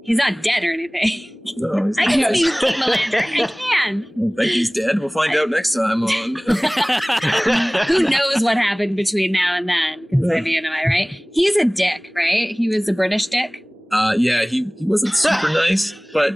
He's not dead or anything. No, he's. I not. can speak with King Melandrach. I can. I think he's dead. We'll find out next time on. Who knows what happened between now and then? Because I mean, am I right? He's a dick, right? He was a British dick. Uh, yeah, he, he wasn't super nice, but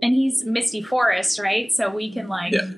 and he's misty forest right so we can like Yeah.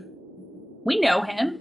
we know him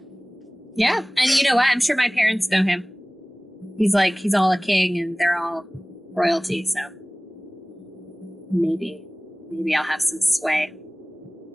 Yeah, and you know what? I'm sure my parents know him. He's like he's all a king, and they're all royalty. So maybe, maybe I'll have some sway.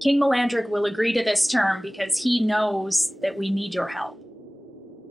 king Melandrach will agree to this term because he knows that we need your help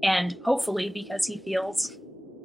and hopefully because he feels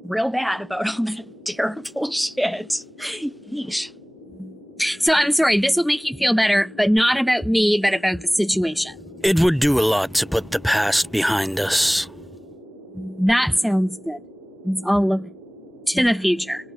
real bad about all that terrible shit yeesh So I'm sorry. This will make you feel better, but not about me, but about the situation. It would do a lot to put the past behind us. That sounds good. Let's all look to the future.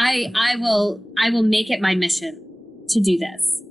I I will I will make it my mission to do this.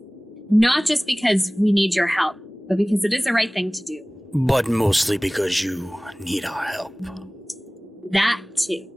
Not just because we need your help, but because it is the right thing to do. But mostly because you need our help. That too.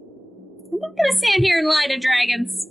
I'm not gonna stand here and lie to dragons.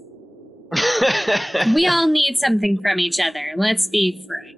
we all need something from each other. Let's be frank.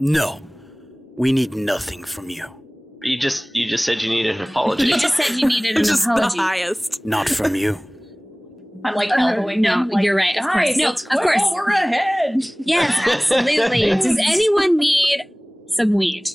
No, we need nothing from you. You just you just said you needed an apology. You just said you needed an apology. The highest. Not from you. I'm like Uh, elbowing no, him like, you're right, of course. No, let's of course. we're ahead Yes, absolutely. Does anyone need some weed?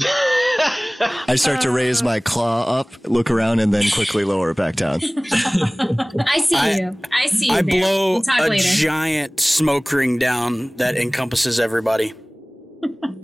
I start to raise my claw up, look around, and then quickly lower it back down. I see I- you. I see you I there. blow we'll talk a later. giant smoke ring down that encompasses everybody.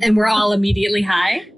and we're all immediately high.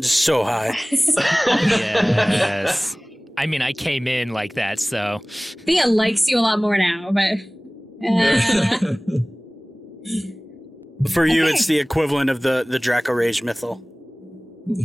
So high. yes. I mean, I came in like that, so Thea likes you a lot more now, but uh, For you, Okay. it's the equivalent of the, the Dracorage Mythal.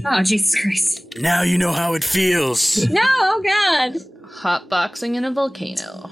oh Jesus Christ! Now you know how it feels. No, oh God! Hotboxing in a volcano.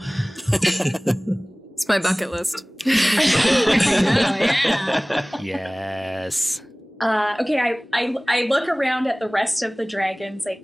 It's my bucket list. yes. Uh, okay, I, I I look around at the rest of the dragons. Like,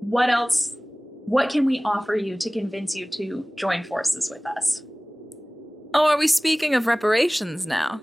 what else? What can we offer you to convince you to join forces with us? Oh, are we speaking of reparations now?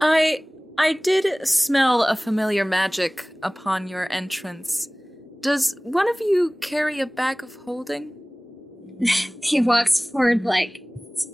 I I did smell a familiar magic upon your entrance. Does one of you carry a bag of holding? He walks forward like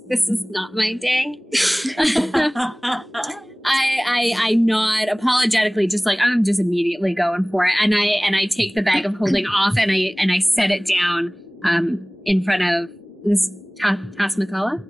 this is not my day. I, I I nod apologetically, just like I'm just immediately going for it, and I and I take the bag of holding off, and I and I set it down um, in front of this Ta- Tasmakala.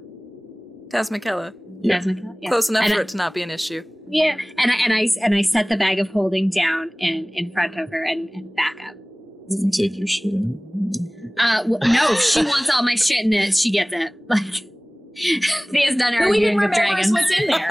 Tazmikella. Tasmakala, yeah. Close enough And for I- it to not be an issue. Yeah, and I and I and I set the bag of holding down in in front of her and, and back up. You take your shit. Uh, w- no, she wants all my shit in it. She gets it. Like Thea's done her But we didn't remember dragons. what's in there.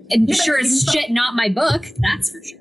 and sure as shit, not my book. That's for sure.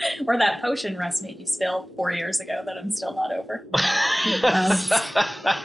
or that potion Russ made you spill four years ago that I'm still not over. I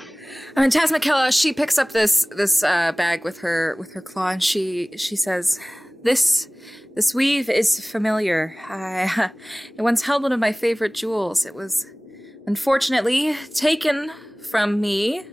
mean, Tazmikella, she picks up this this uh, bag with her with her claw, and she she says, "This this weave is familiar. I, it once held one of my favorite jewels. It was unfortunately taken from me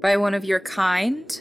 by one of your kind,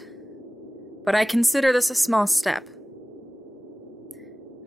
but I consider this a small step.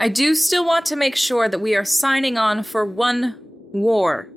I do still want to make sure that we are signing on for one war,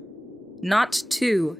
not two.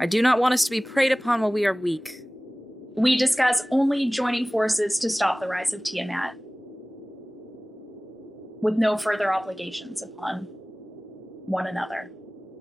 I do not want us to be preyed upon while we are weak. We discuss only joining forces to stop the rise of Tiamat, with no further obligations upon one another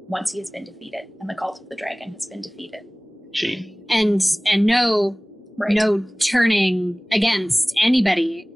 once he has been defeated and the cult of the dragon has been defeated. She and and no no turning against anybody.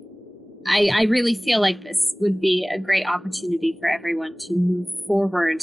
I I really feel like this would be a great opportunity for everyone to move forward,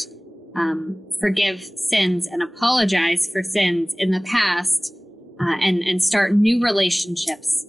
um, forgive sins and apologize for sins in the past, uh, and and start new relationships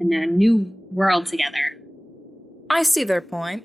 in a new world together. I see their point.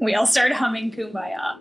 We all start humming Kumbaya.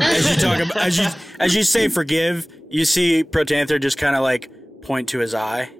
As you talk about, as you as you say forgive, you see Protanther just kind of like point to his eye,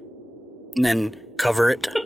and then cover it.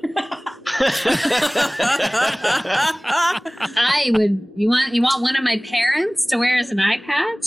I would. You want you want one of my parents to wear as an eye patch?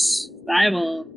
I will.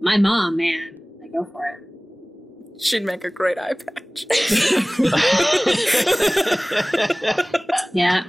My mom, man, I go for it. She'd make a great eye patch. Yeah.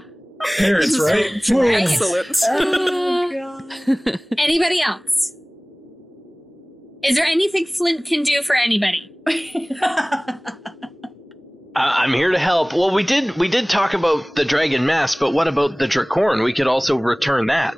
Parents, right? Excellent. Uh, anybody else? Is there anything Flint can do for anybody? I- I'm here to help. Well, we did we did talk about the dragon mask, but what about the Draakhorn? We could also return that.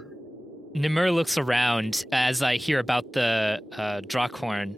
Nymmurh looks around as I hear about the uh, Draakhorn,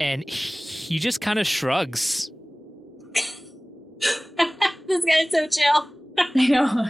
and he just kind of shrugs. this guy's so chill. I know.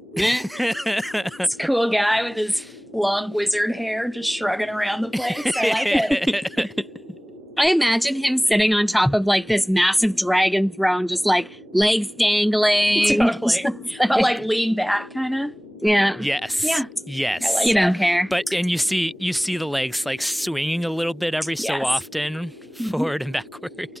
this cool guy with his long wizard hair just shrugging around the place. I like it. I imagine him sitting on top of like this massive dragon throne, just like legs dangling. Totally. but like lean back kind of. Yeah. Yes. Yeah. Yes. Like You don't care. But and you see you see the legs like swinging a little bit every so often, mm-hmm. forward and backward.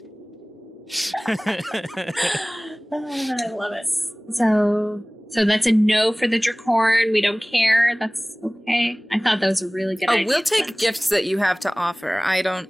Ah, I love it. So, so that's a no for the Draakhorn. We don't care. That's okay. I thought that was a really good Oh, idea. we'll take gifts that you have to offer. I don't.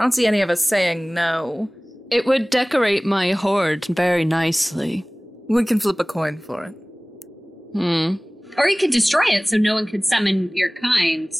I don't see any of us saying no. It would decorate my hoard very nicely. We can flip a coin for it. Hmm. Or you could destroy it so no one could summon your kind.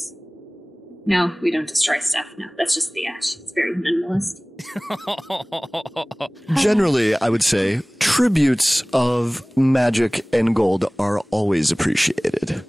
No, we don't destroy stuff. No, that's just the ash. It's very minimalist. Generally, I would say tributes of magic and gold are always appreciated.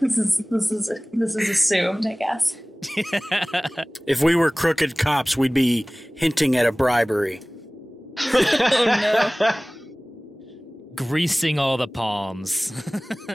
This is this is this is assumed, I guess. If we were crooked cops, we'd be hinting at a bribery. Oh, Greasing all the palms.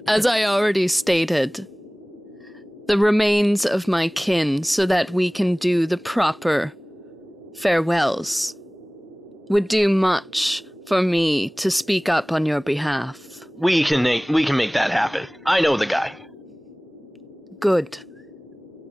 As I already stated, the remains of my kin so that we can do the proper farewells would do much for me to speak up on your behalf. We can make we can make that happen. I know the guy. Good.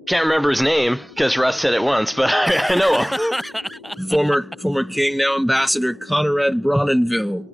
Can't remember his name because Russ said it once, but I know him. former former king, now ambassador Connerad Brawnanvil.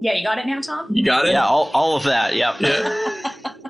Yeah, you got it now, Tom. You got it? Yeah, all, all of that. Yep. Yeah.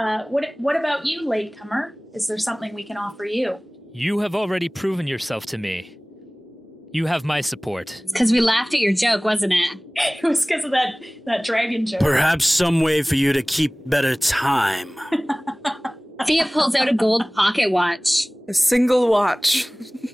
Uh, what what about you, latecomer? Is there something we can offer you? You have already proven yourself to me. You have my support. It's Because we laughed at your joke, wasn't it? It was because of that that dragon joke. Perhaps some way for you to keep better time. Thea pulls out a gold pocket watch. A single watch.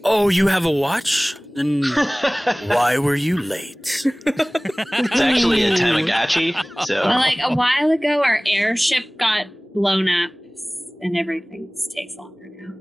Oh, you have a watch? Then why were you late? It's actually a Tamagotchi. So Well, like a while ago, our airship got blown up, and everything takes longer now.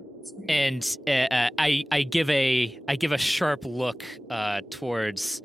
and uh, uh, I I give a I give a sharp look uh, towards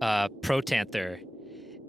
uh, Protanther,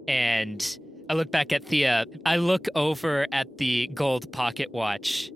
and I look back at Thea. I look over at the gold pocket watch,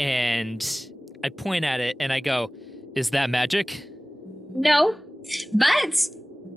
and I point at it and I go, "Is that magic?" No, but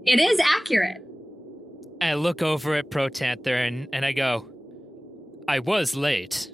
it is accurate. I look over at Protanther and, and I go, "I was late."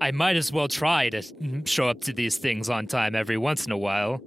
I might as well try to show up to these things on time every once in a while.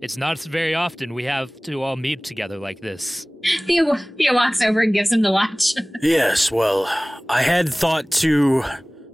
It's not very often we have to all meet together like this. Thea, Thea walks over and gives him the watch. Yes, well, I had thought to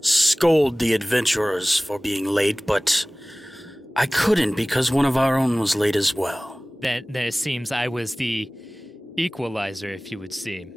scold the adventurers for being late, but I couldn't because one of our own was late as well. Then, then it seems I was the equalizer, if you would seem,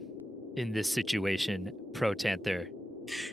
in this situation, Protanther.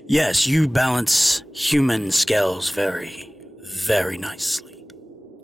Yes, you balance human scales very, very nicely.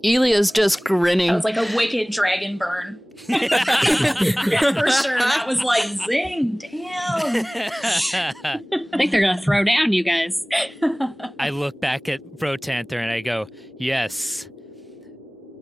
Elia's just grinning. That was like a wicked dragon burn. yeah, for sure. That was like zing, damn. I think they're gonna throw down you guys. I look back at Protanther and I go, yes,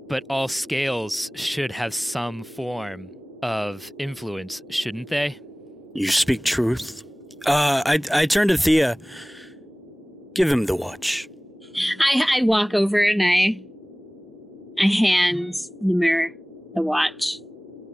but all scales should have some form of influence, shouldn't they? You speak truth. Uh, I I turn to Thea. Give him the watch. I I walk over and I I hand Nymmurh the watch.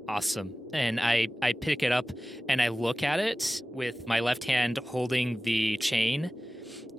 Awesome. And I, I pick it up and I look at it with my left hand holding the chain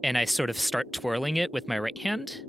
and I sort of start twirling it with my right hand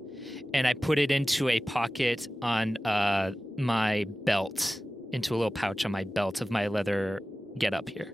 and I put it into a pocket on uh, my belt, into a little pouch on my belt of my leather get up here.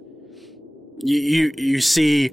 You you you see,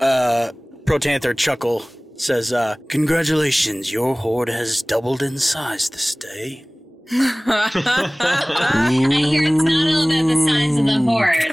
uh, Protanther chuckle says, uh, "Congratulations, your horde has doubled in size this day." I hear it's not all about the size of the horde.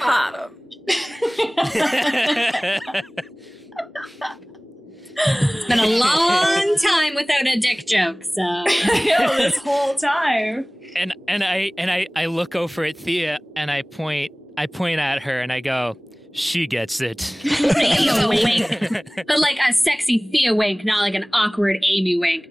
It's been a long time without a dick joke, so I this whole time. And and I and I, I look over at Thea and I point I point at her and I go, she gets it. Thea wink, but like a sexy Thea wink, not like an awkward Amy wink.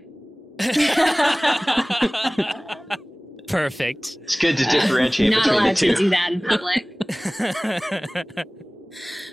Perfect. it's good to differentiate not between the allowed two. to do that in public.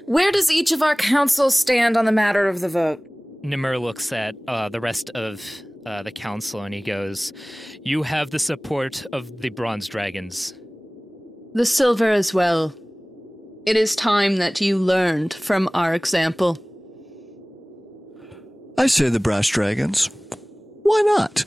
Where does each of our councils stand on the matter of the vote? Nymmurh looks at uh, the rest of uh, the council and he goes, You have the support of the Bronze Dragons. The silver as well. It is time that you learned from our example. I say the brass dragons. Why not?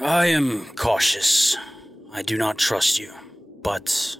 I am cautious. I do not trust you, but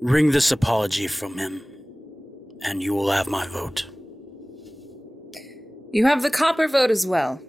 wring this apology from him, and you will have my vote. You have the copper vote as well.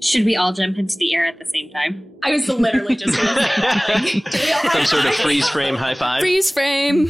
Should we all jump into the air at the same time? I was literally just gonna say that. Like, do we all have Some sort of freeze frame high five. Freeze frame.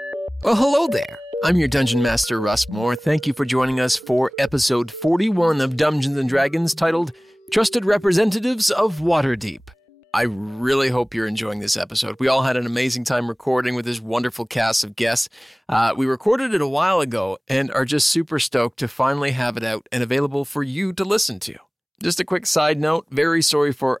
Well, hello there. I'm your Dungeon Master, Russ Moore. Thank you for joining us for episode 41 of Dungeons and Dragons titled Trusted Representatives of Waterdeep. I really hope you're enjoying this episode. We all had an amazing time recording with this wonderful cast of guests. Uh, we recorded it a while ago and are just super stoked to finally have it out and available for you to listen to. Just a quick side note very sorry for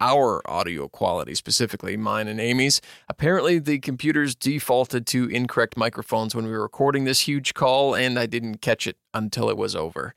our audio quality, specifically mine and Amy's. Apparently, the computers defaulted to incorrect microphones when we were recording this huge call, and I didn't catch it until it was over.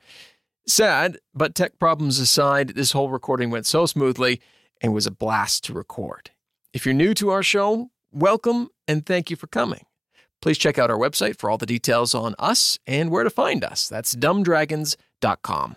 Sad, but tech problems aside, this whole recording went so smoothly and was a blast to record. If you're new to our show, welcome and thank you for coming. Please check out our website for all the details on us and where to find us. That's dumbdragons.com.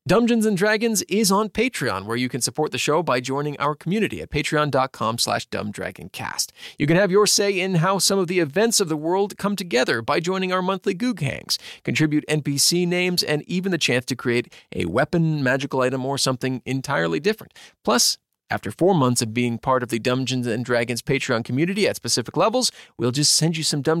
Dungeons and Dragons is on Patreon, where you can support the show by joining our community at patreon.com slash dumbdragoncast. You can have your say in how some of the events of the world come together by joining our monthly Goog Hangs, contribute NPC names, and even the chance to create a weapon, magical item, or something entirely different. Plus, after four months of being part of the Dungeons and Dragons Patreon community at specific levels, we'll just send you some Dumb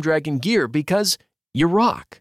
Dragon gear because you rock.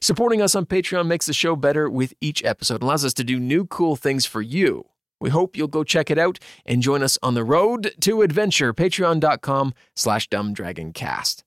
Supporting us on Patreon makes the show better with each episode and allows us to do new cool things for you. We hope you'll go check it out and join us on the road to adventure, patreon.com slash dumbdragoncast.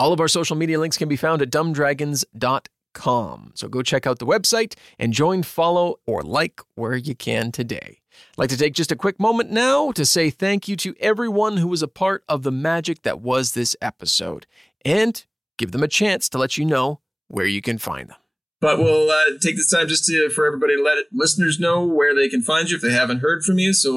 All of our social media links can be found at dumbdragons.com. So go check out the website and join, follow, or like where you can today. I'd like to take just a quick moment now to say thank you to everyone who was a part of the magic that was this episode and give them a chance to let you know where you can find them. But we'll uh, take this time just to, for everybody to let it, listeners know where they can find you if they haven't heard from you. So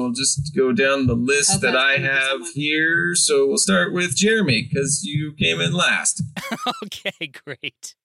we'll just go down the list that I have here. So we'll start with Jeremy because you came in last. okay, great.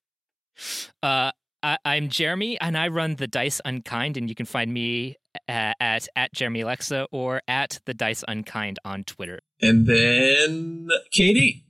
Uh, I, I'm Jeremy, and I run the Dice Unkind, and you can find me uh, at at Jeremy Alexa or at the Dice Unkind on Twitter. And then Katie.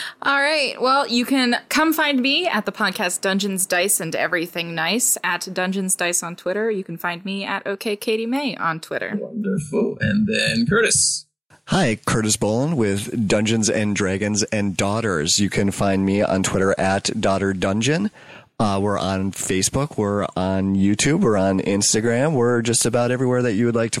All right. Well, you can come find me at the podcast Dungeons, Dice, and Everything Nice at Dungeons Dice on Twitter. You can find me at OK Katie May on Twitter. Wonderful. And then Curtis. Hi, Curtis Bolin with Dungeons and Dragons and Daughters. You can find me on Twitter at Daughter Dungeon. Uh, we're on Facebook. We're on YouTube. We're on Instagram. We're just about everywhere that you would like to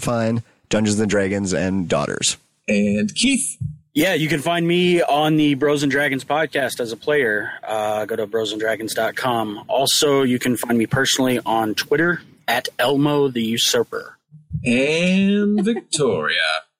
find Dungeons and Dragons and Daughters. And Keith. Yeah, you can find me on the Bros and Dragons podcast as a player. Uh, go to brosanddragons.com. Also, you can find me personally on Twitter at Elmo the Usurper. And Victoria.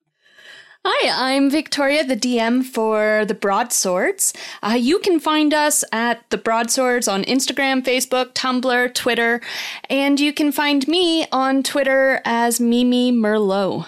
Hi, I'm Victoria, the DM for the Broadswords. Uh, you can find us at the Broadswords on Instagram, Facebook, Tumblr, Twitter, and you can find me on Twitter as Mimi Merlot.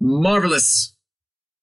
Marvelous.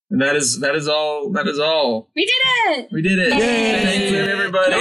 And that is that is all. That is all. We did it! We did it. Thank you, everybody.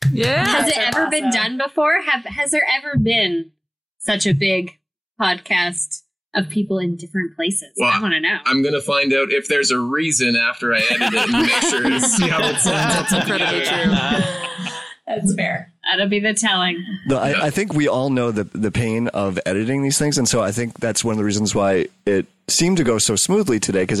Yeah. Has it ever been done before? Have has there ever been such a big podcast of people in different places? Well, I want to know. I'm gonna find out if there's a reason after I edit it and make sure to see how it sounds. That's incredibly true. That's fair. That'll be the telling. No, I, I think we all know the the pain of editing these things, and so I think that's one of the reasons why it seemed to go so smoothly today because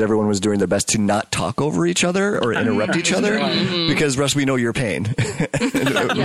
everyone was doing their best to not talk over each other or interrupt each other. Mhm. Because Russ, we know your pain. we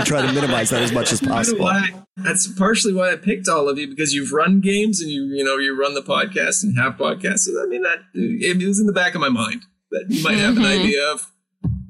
try to minimize that as much as You know possible. why? That's partially why I picked all of you because you've run games and you you know you run the podcast and have podcasts. So I mean that it was in the back of my mind that you might have an Mhm. idea of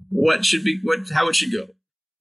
what should be what how it should go.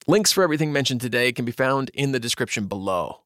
Links for everything mentioned today can be found in the description below.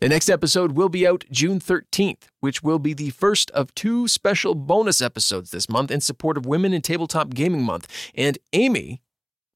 The next episode will be out June 13th, which will be the first of two special bonus episodes this month in support of Women in Tabletop Gaming Month. And Amy,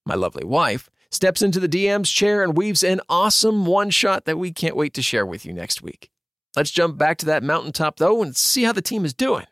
my lovely wife, steps into the DM's chair and weaves an awesome one shot that we can't wait to share with you next week. Let's jump back to that mountaintop, though, and see how the team is doing.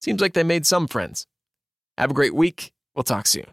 Seems like they made some friends. Have a great week. We'll talk soon.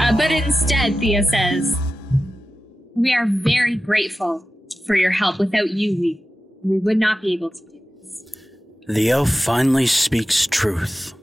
Uh, but instead, Thea says, "We are very grateful for your help. Without you, we we would not be able to do this." The elf finally speaks truth.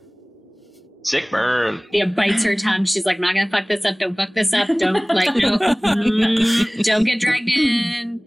Sick burn. Thea bites her tongue. She's like, "I'm not gonna fuck this up. Don't fuck this up. Don't like, no, Mm, don't get dragged in.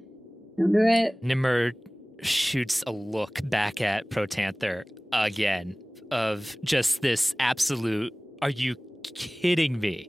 Don't do it." Nymmurh shoots a look back at Protanther again of just this absolute are you kidding me?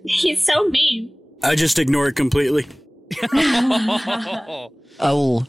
He's so mean. I just ignore it completely. I will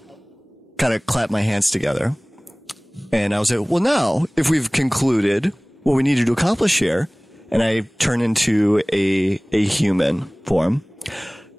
kind of clap my hands together. And I will say, well, now, if we've concluded what we needed to accomplish here, and I turn into a, a human form,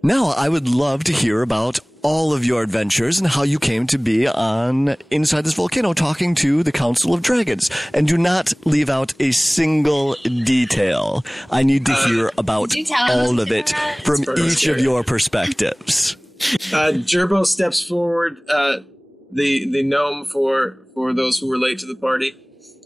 now I would love to hear about all of your adventures and how you came to be on inside this volcano talking to the Council of Dragons. And do not leave out a single detail. I need to hear about Did you tell him all of it from It's each of your perspectives. Uh, Gerbo steps forward, uh, the the gnome for for those who were late to the party,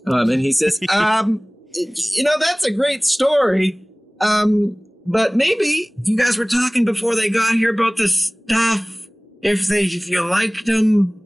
um, and he says, "Um, you know that's a great story, um, but maybe you guys were talking before they got here about the stuff. If they if you liked them,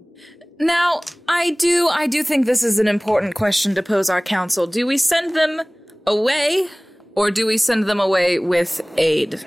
Now, I do I do think this is an important question to pose our council. Do we send them away or do we send them away with aid?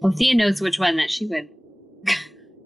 Well, Thea knows which one that she would.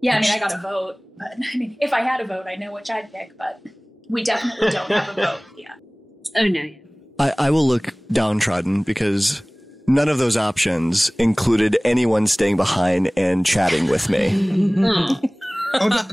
Yeah, I mean, I got a vote, but I mean, if I had a vote, I know which I'd pick, but we definitely don't have a vote. Yeah. Oh no. I, I will look downtrodden because none of those options included anyone staying behind and chatting with me. Oh.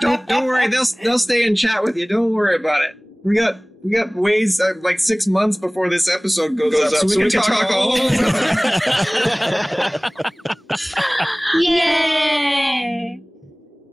don't don't worry, they'll they'll stay and chat with you. Don't worry about it. We got we got ways uh, like six months before this episode goes, up, so we, can, talk, all Yay!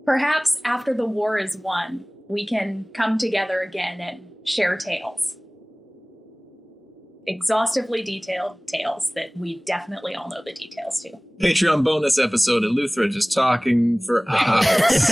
Perhaps after the war is won, we can come together again and share tales. Exhaustively detailed tales that we definitely all know the details to. Patreon bonus episode of Luthra just talking for hours.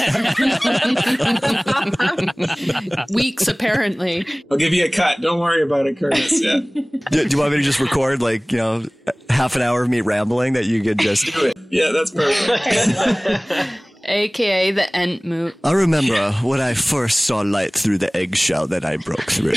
Weeks, apparently. I'll give you a cut. Don't worry about it, Curtis. Yeah. do, do you want me to just record like, you know, half an hour of me rambling that you could just do it? Yeah, that's perfect. AKA the Entmoot. I remember when I first saw light through the eggshell that I broke through.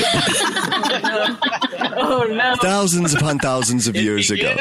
oh no. thousands upon thousands of years ago.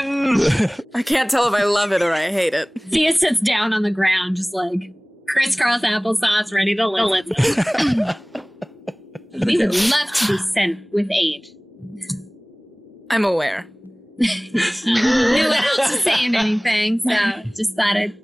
I can't tell if I love it or I hate it. Thea sits down on the ground, just like crisscross applesauce, ready to listen. we would love to be sent with aid. I'm aware. no one else is saying anything, so just thought I'd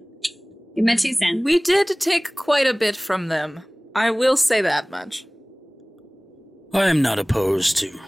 give my two cents. We did take quite a bit from them. I will say that much. I am not opposed to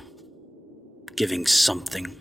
giving something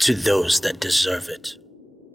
to those that deserve it.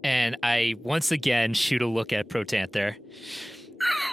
And I once again shoot a look at Protanther.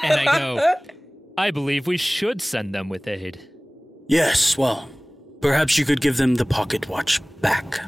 And I go, I believe we should send them with aid. Yes, well, perhaps you could give them the pocket watch back.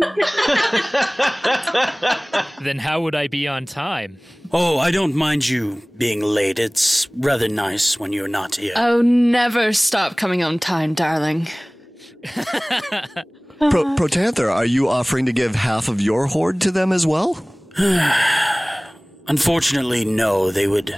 Then how would I be on time? Oh, I don't mind you being late. It's rather nice when you're not here. Oh, never stop coming on time, darling. Pro- Protanther, are you offering to give half of your hoard to them as well? Unfortunately, no, they would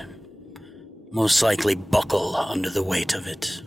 most likely buckle under the weight of it.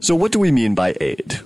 So, what do we mean by aid?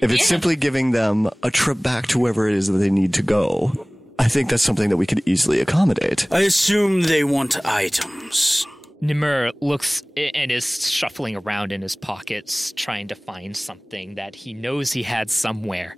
If it's simply giving them a trip back to wherever it is that they need to go, I think that's something that we could easily accommodate. I assume they want items. Nymmurh looks and is shuffling around in his pockets, trying to find something that he knows he had somewhere.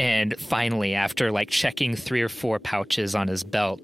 And finally, after like checking three or four pouches on his belt,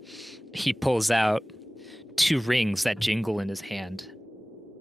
he pulls out two rings that jingle in his hand.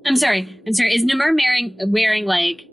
I'm sorry. I'm sorry. Is Nymmurh wearing wearing like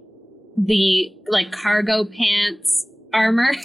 the like cargo pants armor?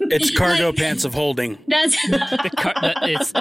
It's cargo pants of holding. Does The car- the- it's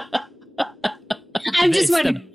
I'm just it's the- wondering.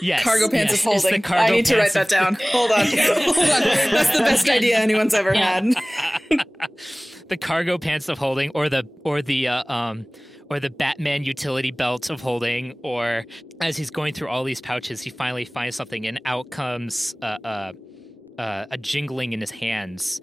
yes, Cargo pants yes, of it's the holding. cargo I need to write that down. Hold on. Hold on. That's the best idea anyone's ever had. the cargo pants of holding or the or the uh, um or the Batman utility belt of holding or as he's going through all these pouches he finally finds something and out comes uh, uh, uh, a jingling in his hands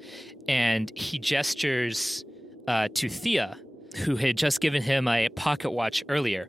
and he gestures uh, to Thea who had just given him a pocket watch earlier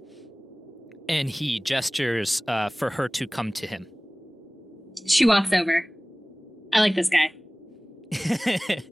and he gestures uh, for her to come to him She walks over. I like this guy.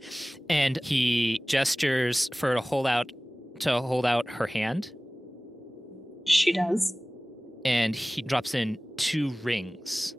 and he gestures for her to hold out to hold out her hand She does. and he drops in two rings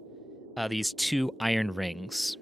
uh, these two iron rings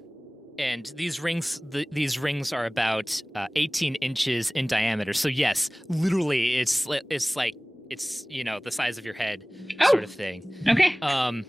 and these rings th- these rings are about uh, 18 inches in diameter so yes literally it's it's like it's you know the size of your head Oh. sort of thing Okay. um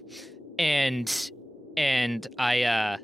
and and I uh,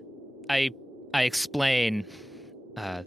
I I explain. Uh,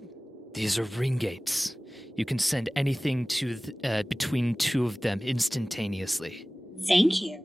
these are ring gates. You can send anything to th- uh, between two of them instantaneously. Thank you.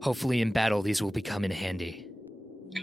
Hopefully, in battle, these will become in handy.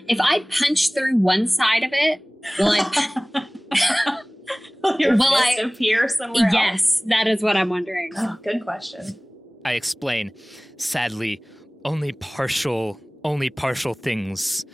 If I punch through one side of it, will I? Your will fist I appear somewhere? else? Yes, that is what I'm wondering. Oh, good question. I explain. Sadly, only partial, only partial things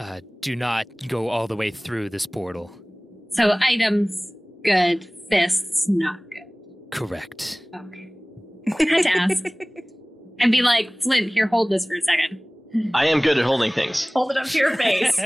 uh, do not go all the way through this portal. So items good, fists not good. Correct. Okay. Had to ask. and be like, Flint, here, hold this for a second. I am good at holding things. Hold it up to your face.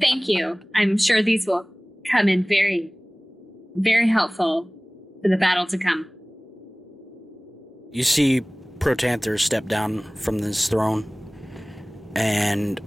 Thank you. I'm sure these will come in very, very helpful for the battle to come. You see Protanther step down from this throne, and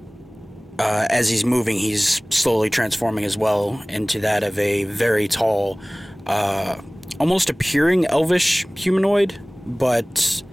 uh, as he's moving, he's slowly transforming as well into that of a very tall, uh, almost appearing elvish humanoid, but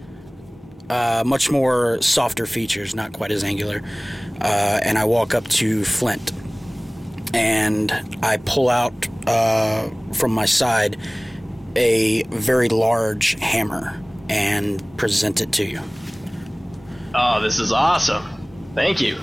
uh, much more softer features, not quite as angular. Uh, and I walk up to Flint, and I pull out uh, from my side a very large hammer and present it to you. Oh, this is awesome. Thank you.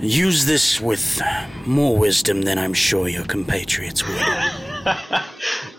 Use this with more wisdom than I'm sure your compatriots would.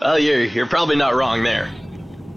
Well, you're you're probably not wrong there.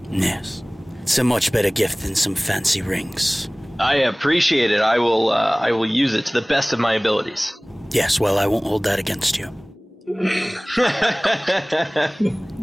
yes. It's a much better gift than some fancy rings. I appreciate it. I will uh, I will use it to the best of my abilities. Yes, well, I won't hold that against you.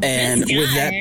and with that,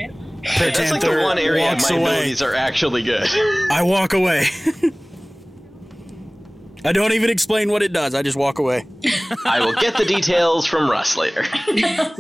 That's like the one area walks my away. abilities are actually good. I walk away. I don't even explain what it does. I just walk away. I will get the details from Russ later.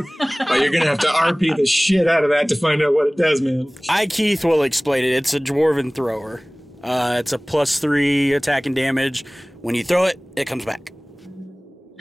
Oh, you're gonna have to RP the shit out of that to find out what it does, man. I Keith will explain it. It's a dwarven thrower. Uh, it's a plus three attack and damage. When you throw it, it comes back.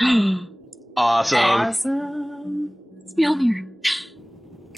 Awesome. Awesome. It's Mjolnir.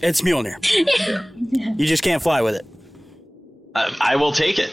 It's Mjolnir. You just can't fly with it. Uh, I will take it.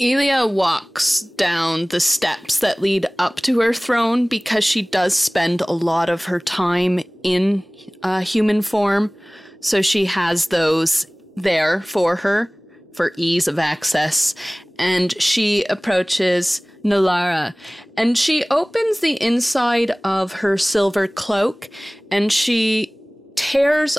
Elia walks down the steps that lead up to her throne because she does spend a lot of her time in uh, human form. So she has those there for her for ease of access. And she approaches Nalara and she opens the inside of her silver cloak and she tears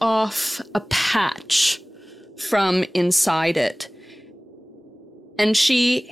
off a patch from inside it and she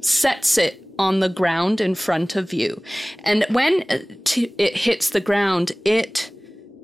sets it on the ground in front of you. And when it hits the ground, it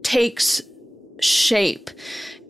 takes shape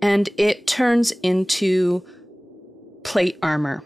and it turns into plate armor.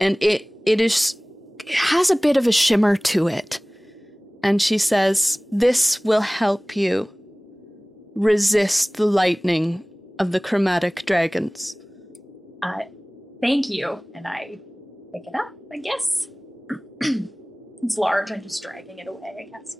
And it it is it has a bit of a shimmer to it. And she says, "This will help you resist the lightning of the chromatic dragons." Uh, thank you. And I pick it up, I guess. it's large. I'm just dragging it away, I guess.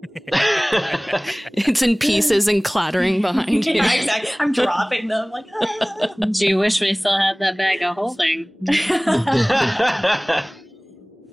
It's in pieces and clattering behind you. yeah, exactly. I'm dropping them like. "Ah." Do you wish we still had that bag of holding?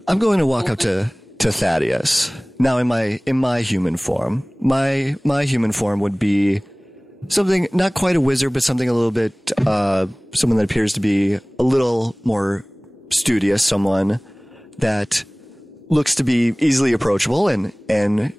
I'm going to walk up to, to Thaddeus. Now in my in my human form. My my human form would be something not quite a wizard, but something a little bit uh, someone that appears to be a little more studious, someone that looks to be easily approachable and and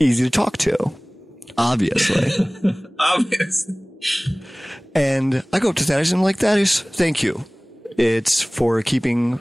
easy to talk to. Obviously. Obvious. And I go up to Thaddeus and I'm like, Thaddeus, thank you. It's for keeping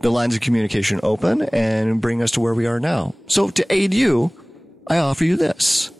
the lines of communication open and bring us to where we are now. So to aid you, I offer you this.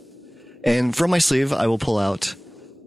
And from my sleeve, I will pull out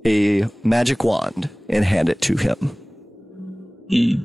a magic wand and hand it to him. He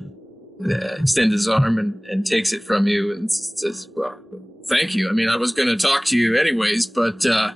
uh, extends his arm and, and takes it from you and says, "Well, thank you. I mean, I was going to talk to you anyways, but uh,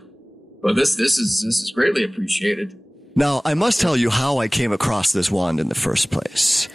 but this this is this is greatly appreciated." Now, I must tell you how I came across this wand in the first place.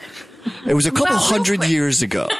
It was a couple Well, hundred quick. years ago.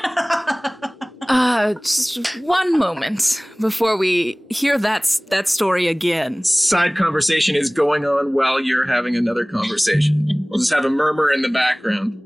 Uh, just one moment before we hear that that story again. Side conversation is going on while you're having another conversation. we'll just have a murmur in the background.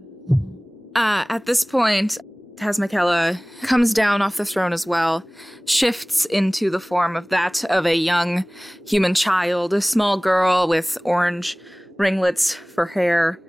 Uh, at this point, Tazmikella comes down off the throne as well, shifts into the form of that of a young human child, a small girl with orange ringlets for hair,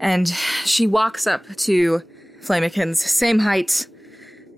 and she walks up to Flamikins, same height,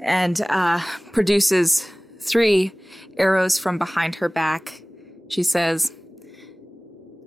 and uh, produces three arrows from behind her back. She says,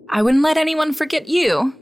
I wouldn't let anyone forget you.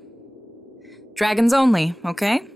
Dragons only, okay?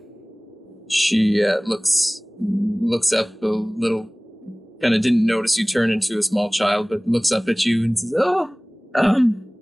She uh, looks looks up a little, kind of didn't notice you turn into a small child, but looks up at you and says, "Oh, um,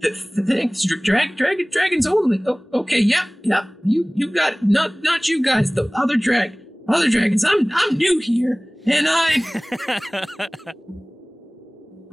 th- th- thanks, drag, drag, dragons only. Oh, okay, yep, yep. You, you got it. not, not you guys. The other drag, other dragons. I'm, I'm new here, and I,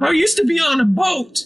I used to be on a boat,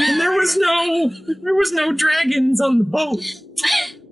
and there was no, there was no dragons on the boat. Is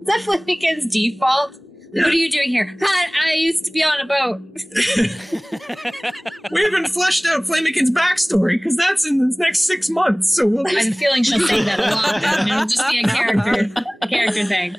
that Flamikins' default? What are you doing here? Hi, I used to be on a boat. we haven't fleshed out Flamikins' backstory because that's in the next six months. So we'll I'm feeling she'll say that a lot. and It'll just be a character, a character thing.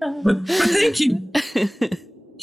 But, but thank you.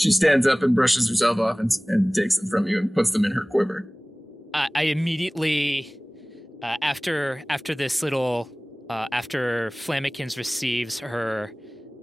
She stands up and brushes herself off and, and takes them from you and puts them in her quiver. I, I immediately, uh, after after this little, uh, after Flamikins receives her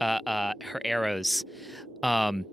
uh, uh, her arrows, um,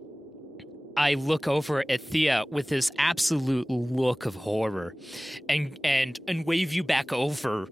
I look over at Thea with this absolute look of horror, and and and wave you back over,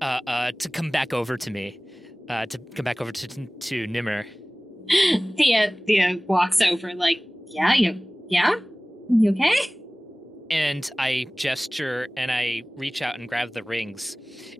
uh, uh, to come back over to me, uh, to come back over to to Nymmurh. Thea, Thea walks over like, yeah, you, yeah, you okay? And I gesture and I reach out and grab the rings,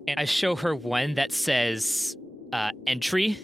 and I show her one that says uh, entry,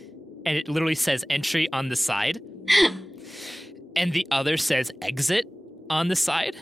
and it literally says entry on the side. and the other says exit on the side.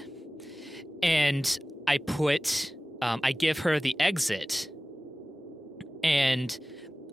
And I put, um, I give her the exit, and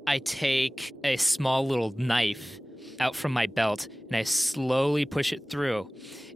I take a small little knife out from my belt and I slowly push it through.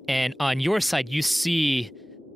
And on your side, you see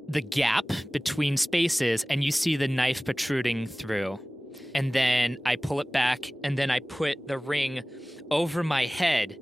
the gap between spaces and you see the knife protruding through. And then I pull it back and then I put the ring over my head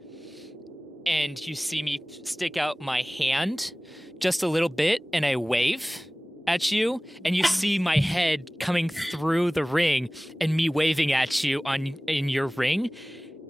and you see me stick out my hand just a little bit and I wave at you and you see my head coming through the ring and me waving at you on in your ring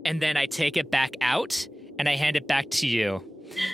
and then I take it back out and I hand it back to you.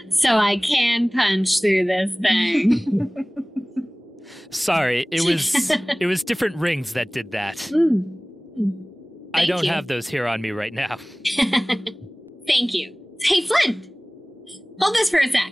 So I can punch through this thing. Sorry, it was it was different rings that did that. Mm. I don't you. have those here on me right now. Thank you. Hey, Flint, hold this for a sec.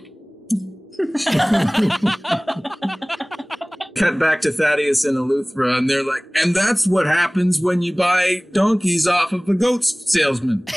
Cut back to Thaddeus and Eleuthera, and they're like, and that's what happens when you buy donkeys off of a goat salesman.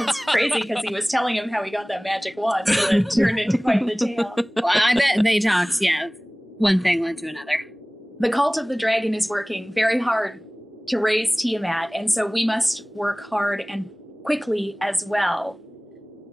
It's crazy because he was telling him how he got that magic wand, so it turned into quite the tale. Well, I bet they talked. Yeah, one thing led to another. The cult of the dragon is working very hard to raise Tiamat, and so we must work hard and quickly as well.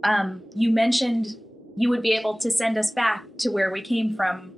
Um, you mentioned you would be able to send us back to where we came from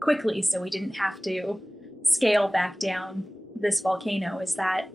quickly, so we didn't have to scale back down this volcano. Is that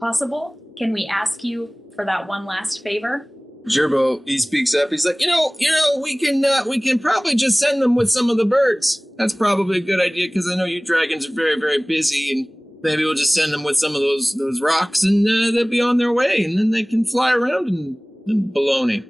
possible? Can we ask you for that one last favor? Gerbo, he speaks up. He's like, you know, you know, we can, uh, we can probably just send them with some of the birds. That's probably a good idea because I know you dragons are very, very busy, and maybe we'll just send them with some of those those rocks, and uh, they'll be on their way, and then they can fly around and, and baloney.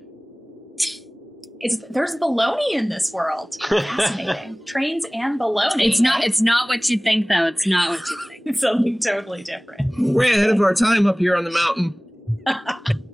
It's, there's baloney in this world. Fascinating. Trains and baloney. It's not. It's not what you think, though. It's not what you think. It's something totally different. Way ahead of our time up here on the mountain.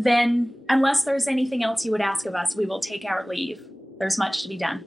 Then, unless there's anything else you would ask of us, we will take our leave. There's much to be done.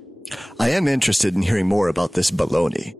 I am interested in hearing more about this baloney.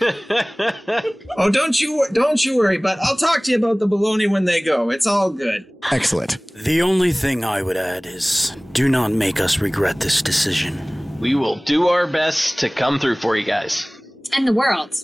Oh, don't you don't you worry, but I'll talk to you about the baloney when they go. It's all good. Excellent. The only thing I would add is do not make us regret this decision. We will do our best to come through for you guys. And the world.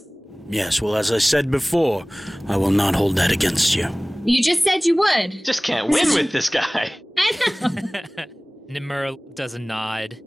Yes, well, as I said before, I will not hold that against you. You just said you would. Just can't win with this guy. I know. Nymmurh does a nod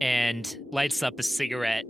and lights up a cigarette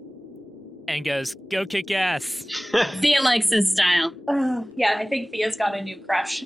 and goes, "Go kick ass." Thea likes his style. Oh, yeah, I think Thea's got a new crush.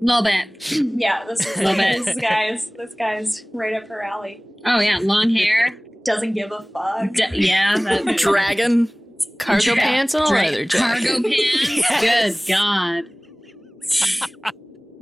little bit. yeah, this is Little bit. this guy's this guy's right up her alley. Oh yeah, long hair. Doesn't give a fuck. D- yeah, that- Dragon, cargo Dra- pants, and all dra- other cargo pants. Good God.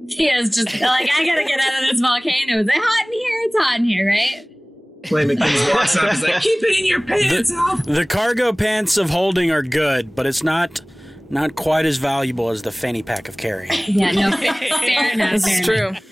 Thea's just like, I gotta get out of this volcano. Is it hot in here? It's hot in here, right? Flamikins walks up. He's like, "Keep it in your pants, Alf." The cargo pants of holding are good, but it's not not quite as valuable as the fanny pack of carrying. Yeah, no, fair enough. This fair is enough.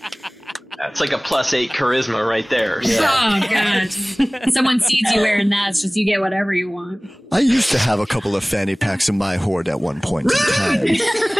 True. That's like a plus eight charisma right there. Oh God! Someone sees you wearing that, it's just you get whatever you want. I used to have a couple of fanny packs in my hoard at one point in time.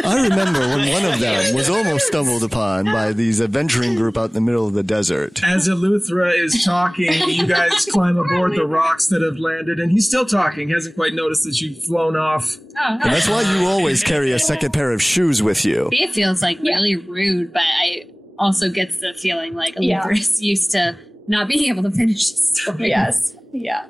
I remember when one of them was almost stumbled upon by these adventuring group out in the middle of the desert. As Eleuthera is talking, you guys climb aboard the rocks that have landed, and he's still talking. He Hasn't quite noticed that you've flown off. Oh, And that's why you always carry a second pair of shoes with you. It feels like really rude, but I also gets the feeling like Yeah. Oliver's used to not being able to finish his story. Yes. Yeah,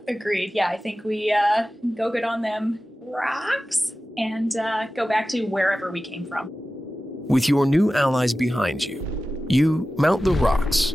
agreed. Yeah, I think we uh, go good on them rocks and uh, go back to wherever we came from. With your new allies behind you, you mount the rocks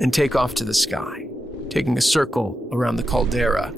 and take off to the sky, taking a circle around the caldera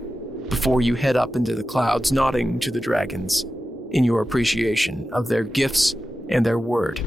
before you head up into the clouds, nodding to the dragons in your appreciation of their gifts and their word.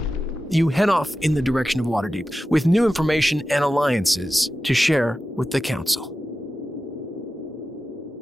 You head off in the direction of Waterdeep with new information and alliances to share with the council.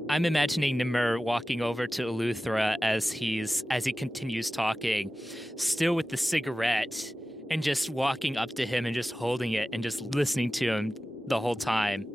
I'm imagining Nymmurh walking over to Eleuthera as he's as he continues talking, still with the cigarette, and just walking up to him and just holding it and just listening to him the whole time,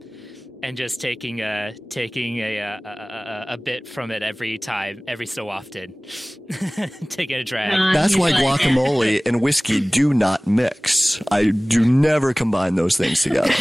and just taking a taking a a, a, a, a bit from it every time, every so often, taking a drag. That's why guacamole and whiskey do not mix. I do never combine those things together.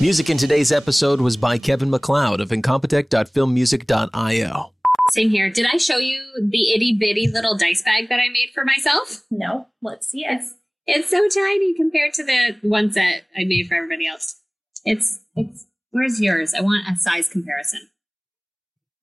Music in today's episode was by Kevin MacLeod of incompetech.filmmusic.io. Same here. Did I show you the itty bitty little dice bag that I made for myself? No. Let's see it. It's it's so tiny compared to the ones that I made for everybody else. It's it's where's yours? I want a size comparison.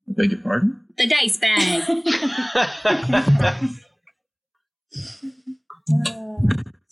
I Beg your pardon? The dice bag. That's uh,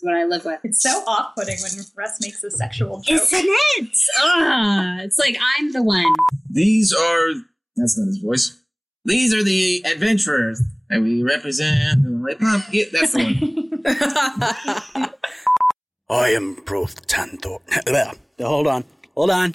what I live with. It's so off-putting when Russ makes a sexual joke. Isn't it? Ugh, it's like I'm the one. These are. That's not his voice. These are the adventurers that we represent. Hip hop. Yeah, that's the one. I am Protanther. hold on, hold on.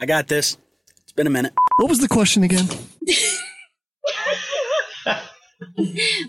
I got this. It's been a minute. What was the question again?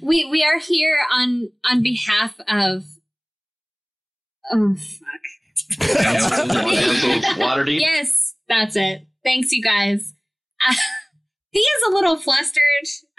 We we are here on on behalf of Oh fuck. Waterdeep. Yes, that's it. Thanks, you guys. Uh, Thea's a little flustered.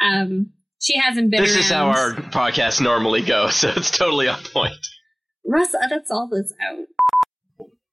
Um, she hasn't been. This is how our podcast normally goes, so it's totally on point. Russ edits all this out.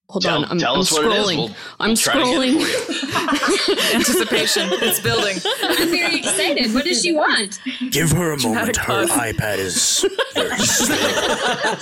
Hold Tell- on, I'm, tell I'm us what it is. scrolling. We'll- I'm we'll try to get it scrolling. Anticipation. It's building. I'm very excited. What does she want? Give her a moment. Dramatic Her iPad is very slow.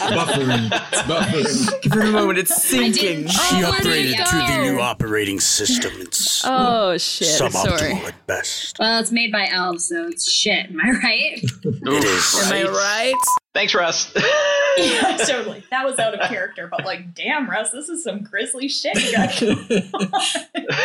buffering. It's buffering. Give her a moment. It's sinking. She Oh, upgraded to the new operating system. It's Oh shit! suboptimal Sorry. at best. Well, it's made by elves, so it's shit. Am I right? It is. Am I right? Thanks, Russ. yeah, totally. That was out of character, but like, damn, Russ, this is some grisly shit you got going.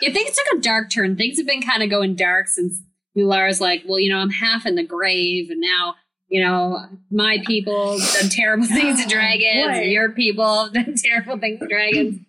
Yeah, things took a dark turn. Things have been kind of going dark since Lara's like, well, you know, I'm half in the grave, and now, you know, my people done terrible things to dragons, Boy. and your people have done terrible things to dragons.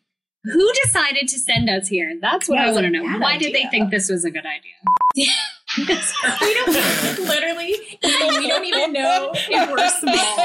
Who decided to send us here? That's what Yeah, I want to know. bad Why did they think this was a good idea? We don't literally we don't even know if we're small.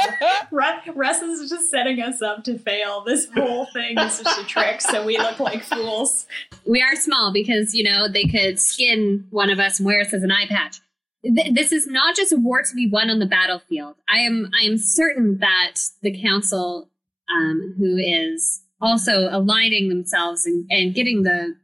Russ, is just setting us up to fail. This whole thing is just a trick, so we look like fools. We are small because, you know, they could skin one of us and wear us as an eye patch. Th- This is not just a war to be won on the battlefield. I am I am certain that the council, um, who is also aligning themselves and, and getting the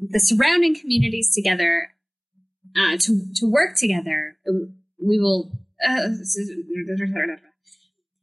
the surrounding communities together uh, to to work together. We will. Uh,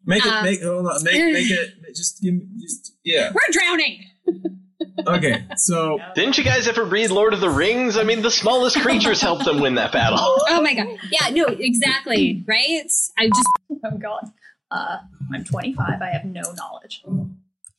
Make it, Uh, make, hold on, make, make it, just, give just, yeah. We're drowning. Okay, so. Didn't you guys ever read Lord of the Rings? I mean, the smallest creatures helped them win that battle. Oh my god! Yeah, no, exactly. Right? I just Oh god. Uh, I'm 25. I have no knowledge.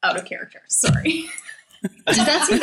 Out of character. Sorry. Does that seem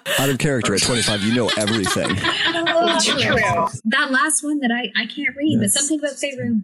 like Out of character at 25, you know everything. True. That last one that I I can't read, but something about Faerun.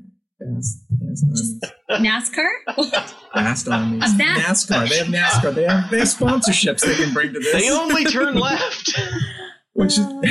NASCAR. Fast Armies. Of NASCAR. They have NASCAR. They have, they have sponsorships they can bring to this. They only turn left. Which is. Oh.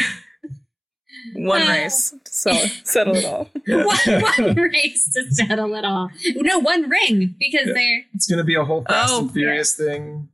One race. So settle it all. one, one race to settle it all. No, one ring because they're It's going to be a whole Fast Oh, and Furious thing.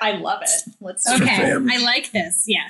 I love it. Let's okay. I like this. Yes.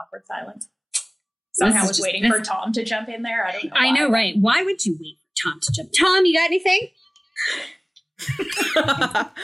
Awkward silence. Somehow was is waiting just- for Tom to jump in there. I don't know. I why. know, right? Why would you wait for Tom to jump? Tom, you got anything?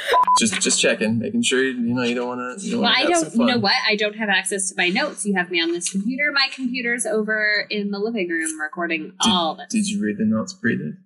Just just checking, making sure you, you know you don't want to. Well, I don't. You know what? I don't have access to my notes. You have me on this computer. My computer's over in the living room recording all of it. Did you read the notes pre this?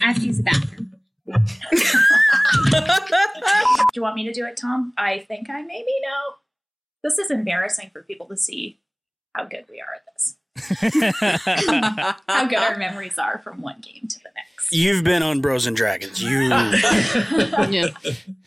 I have to use the bathroom. Do you want me to do it, Tom? I think I maybe know. This is embarrassing for people to see how good we are at this. how good our memories are from one game to the next. You've been on Bros and Dragons. You,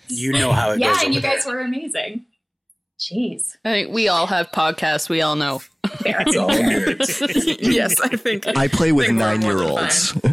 you know how it yeah, goes. Yeah, and over you there. guys were amazing. Jeez. I think we all have podcasts. We all know. All yes, I think. I play with think we're nine more year than olds. I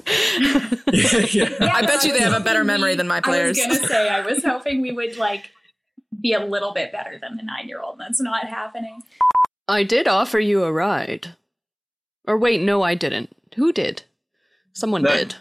bet you they have a better memory than my players. I was gonna say I was hoping we would like be a little bit better than the nine year old. That's not happening. I did offer you a ride. Or wait, no, I didn't. Who did? Someone No. did.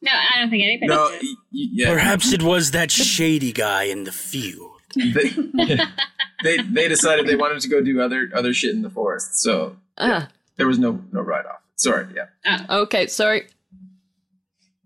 No, I don't think anybody No, did. y- y- yeah. Perhaps it was that shady guy in the field. they, they they decided they wanted to go do other other shit in the forest, so Ah, there was no no write off. Sorry, yeah. okay, sorry.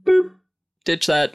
Boop. Ditch that.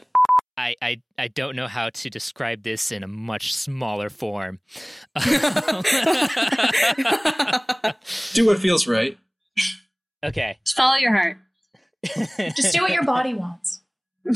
I, I, I don't know how to describe this in a much smaller form. Do what feels right. okay. Just follow your heart. Just do what your body wants.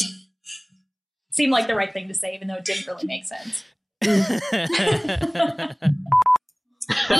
Seemed like the right thing to say, even though it didn't really make sense.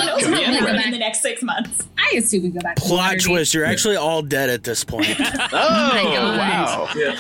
Who knows Could what be will happen in the next six months? I assume we go back. to Plot Waterdeep. twist, you're actually all dead at this point. Oh, oh God. wow. Yeah.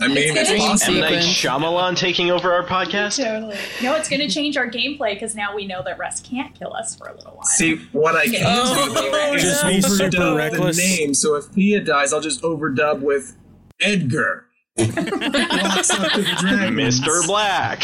I mean, It's it's awesome. M. Night Shyamalan taking over our podcast? Totally. No, it's going to change our gameplay because now we know that Russ can't kill us for a little while. See, what I can Oh, do is Just be super overdub reckless. the name. So if Pia dies, I'll just overdub with Edgar. Walks up to the dragon. Mr. Black.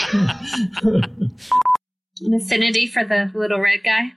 An affinity for the little red guy.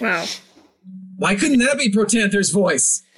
Wow. Why couldn't that be Protanther's voice?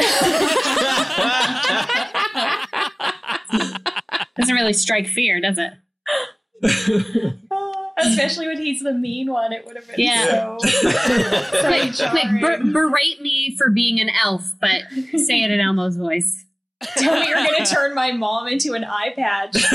Doesn't really strike fear, does it? Especially when he's the mean one, it would have been Yeah. so, so Quick, quick, ber- berate me for being an elf, but say it in Elmo's voice. Tell me you're going to turn my mom into an eye patch.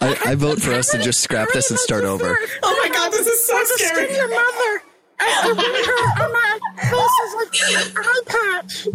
I, I vote for us to just scrap this and start over. Oh my god, this is so scary. your mother. I want her on my face is like eye patch.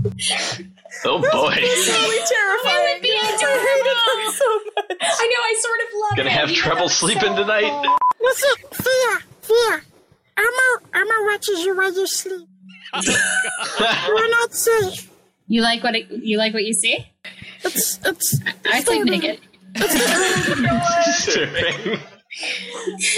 Oh, boy. Really terrifying. be I hated him so much. I know, I sort of love Gonna it. have even trouble sleeping so tonight. awful. Listen, Thea, Thea. Elmo, Elmo watches you while you sleep. You're not safe. You like what it, you like what you see? It's it's. I sleep naked.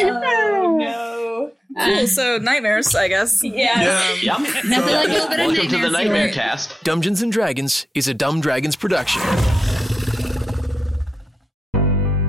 Oh, no. Cool, so nightmares, I guess. Yeah. Yep. Nothing like a little bit of Welcome to the nightmare Nightmare. Cast. Dungeons and Dragons is a Dumb Dragons production.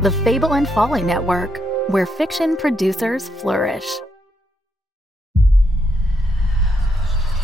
The Fable and Folly Network, where fiction producers flourish.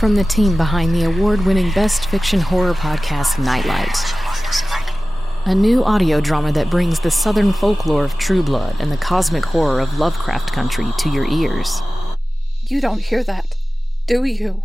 From the team behind the award winning Best Fiction Horror podcast, Nightlight. A new audio drama that brings the southern folklore of True Blood and the cosmic horror of Lovecraft Country to your ears. You don't hear that, do you?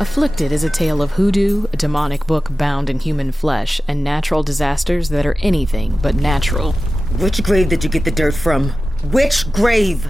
Afflicted is a tale of hoodoo, a demonic book bound in human flesh, and natural disasters that are anything but natural. Which grave did you get the dirt from? Which grave?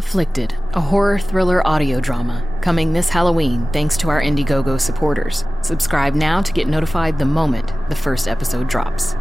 Afflicted, a horror thriller audio drama, coming this Halloween thanks to our Indiegogo supporters. Subscribe now to get notified the moment the first episode drops.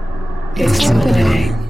It's today.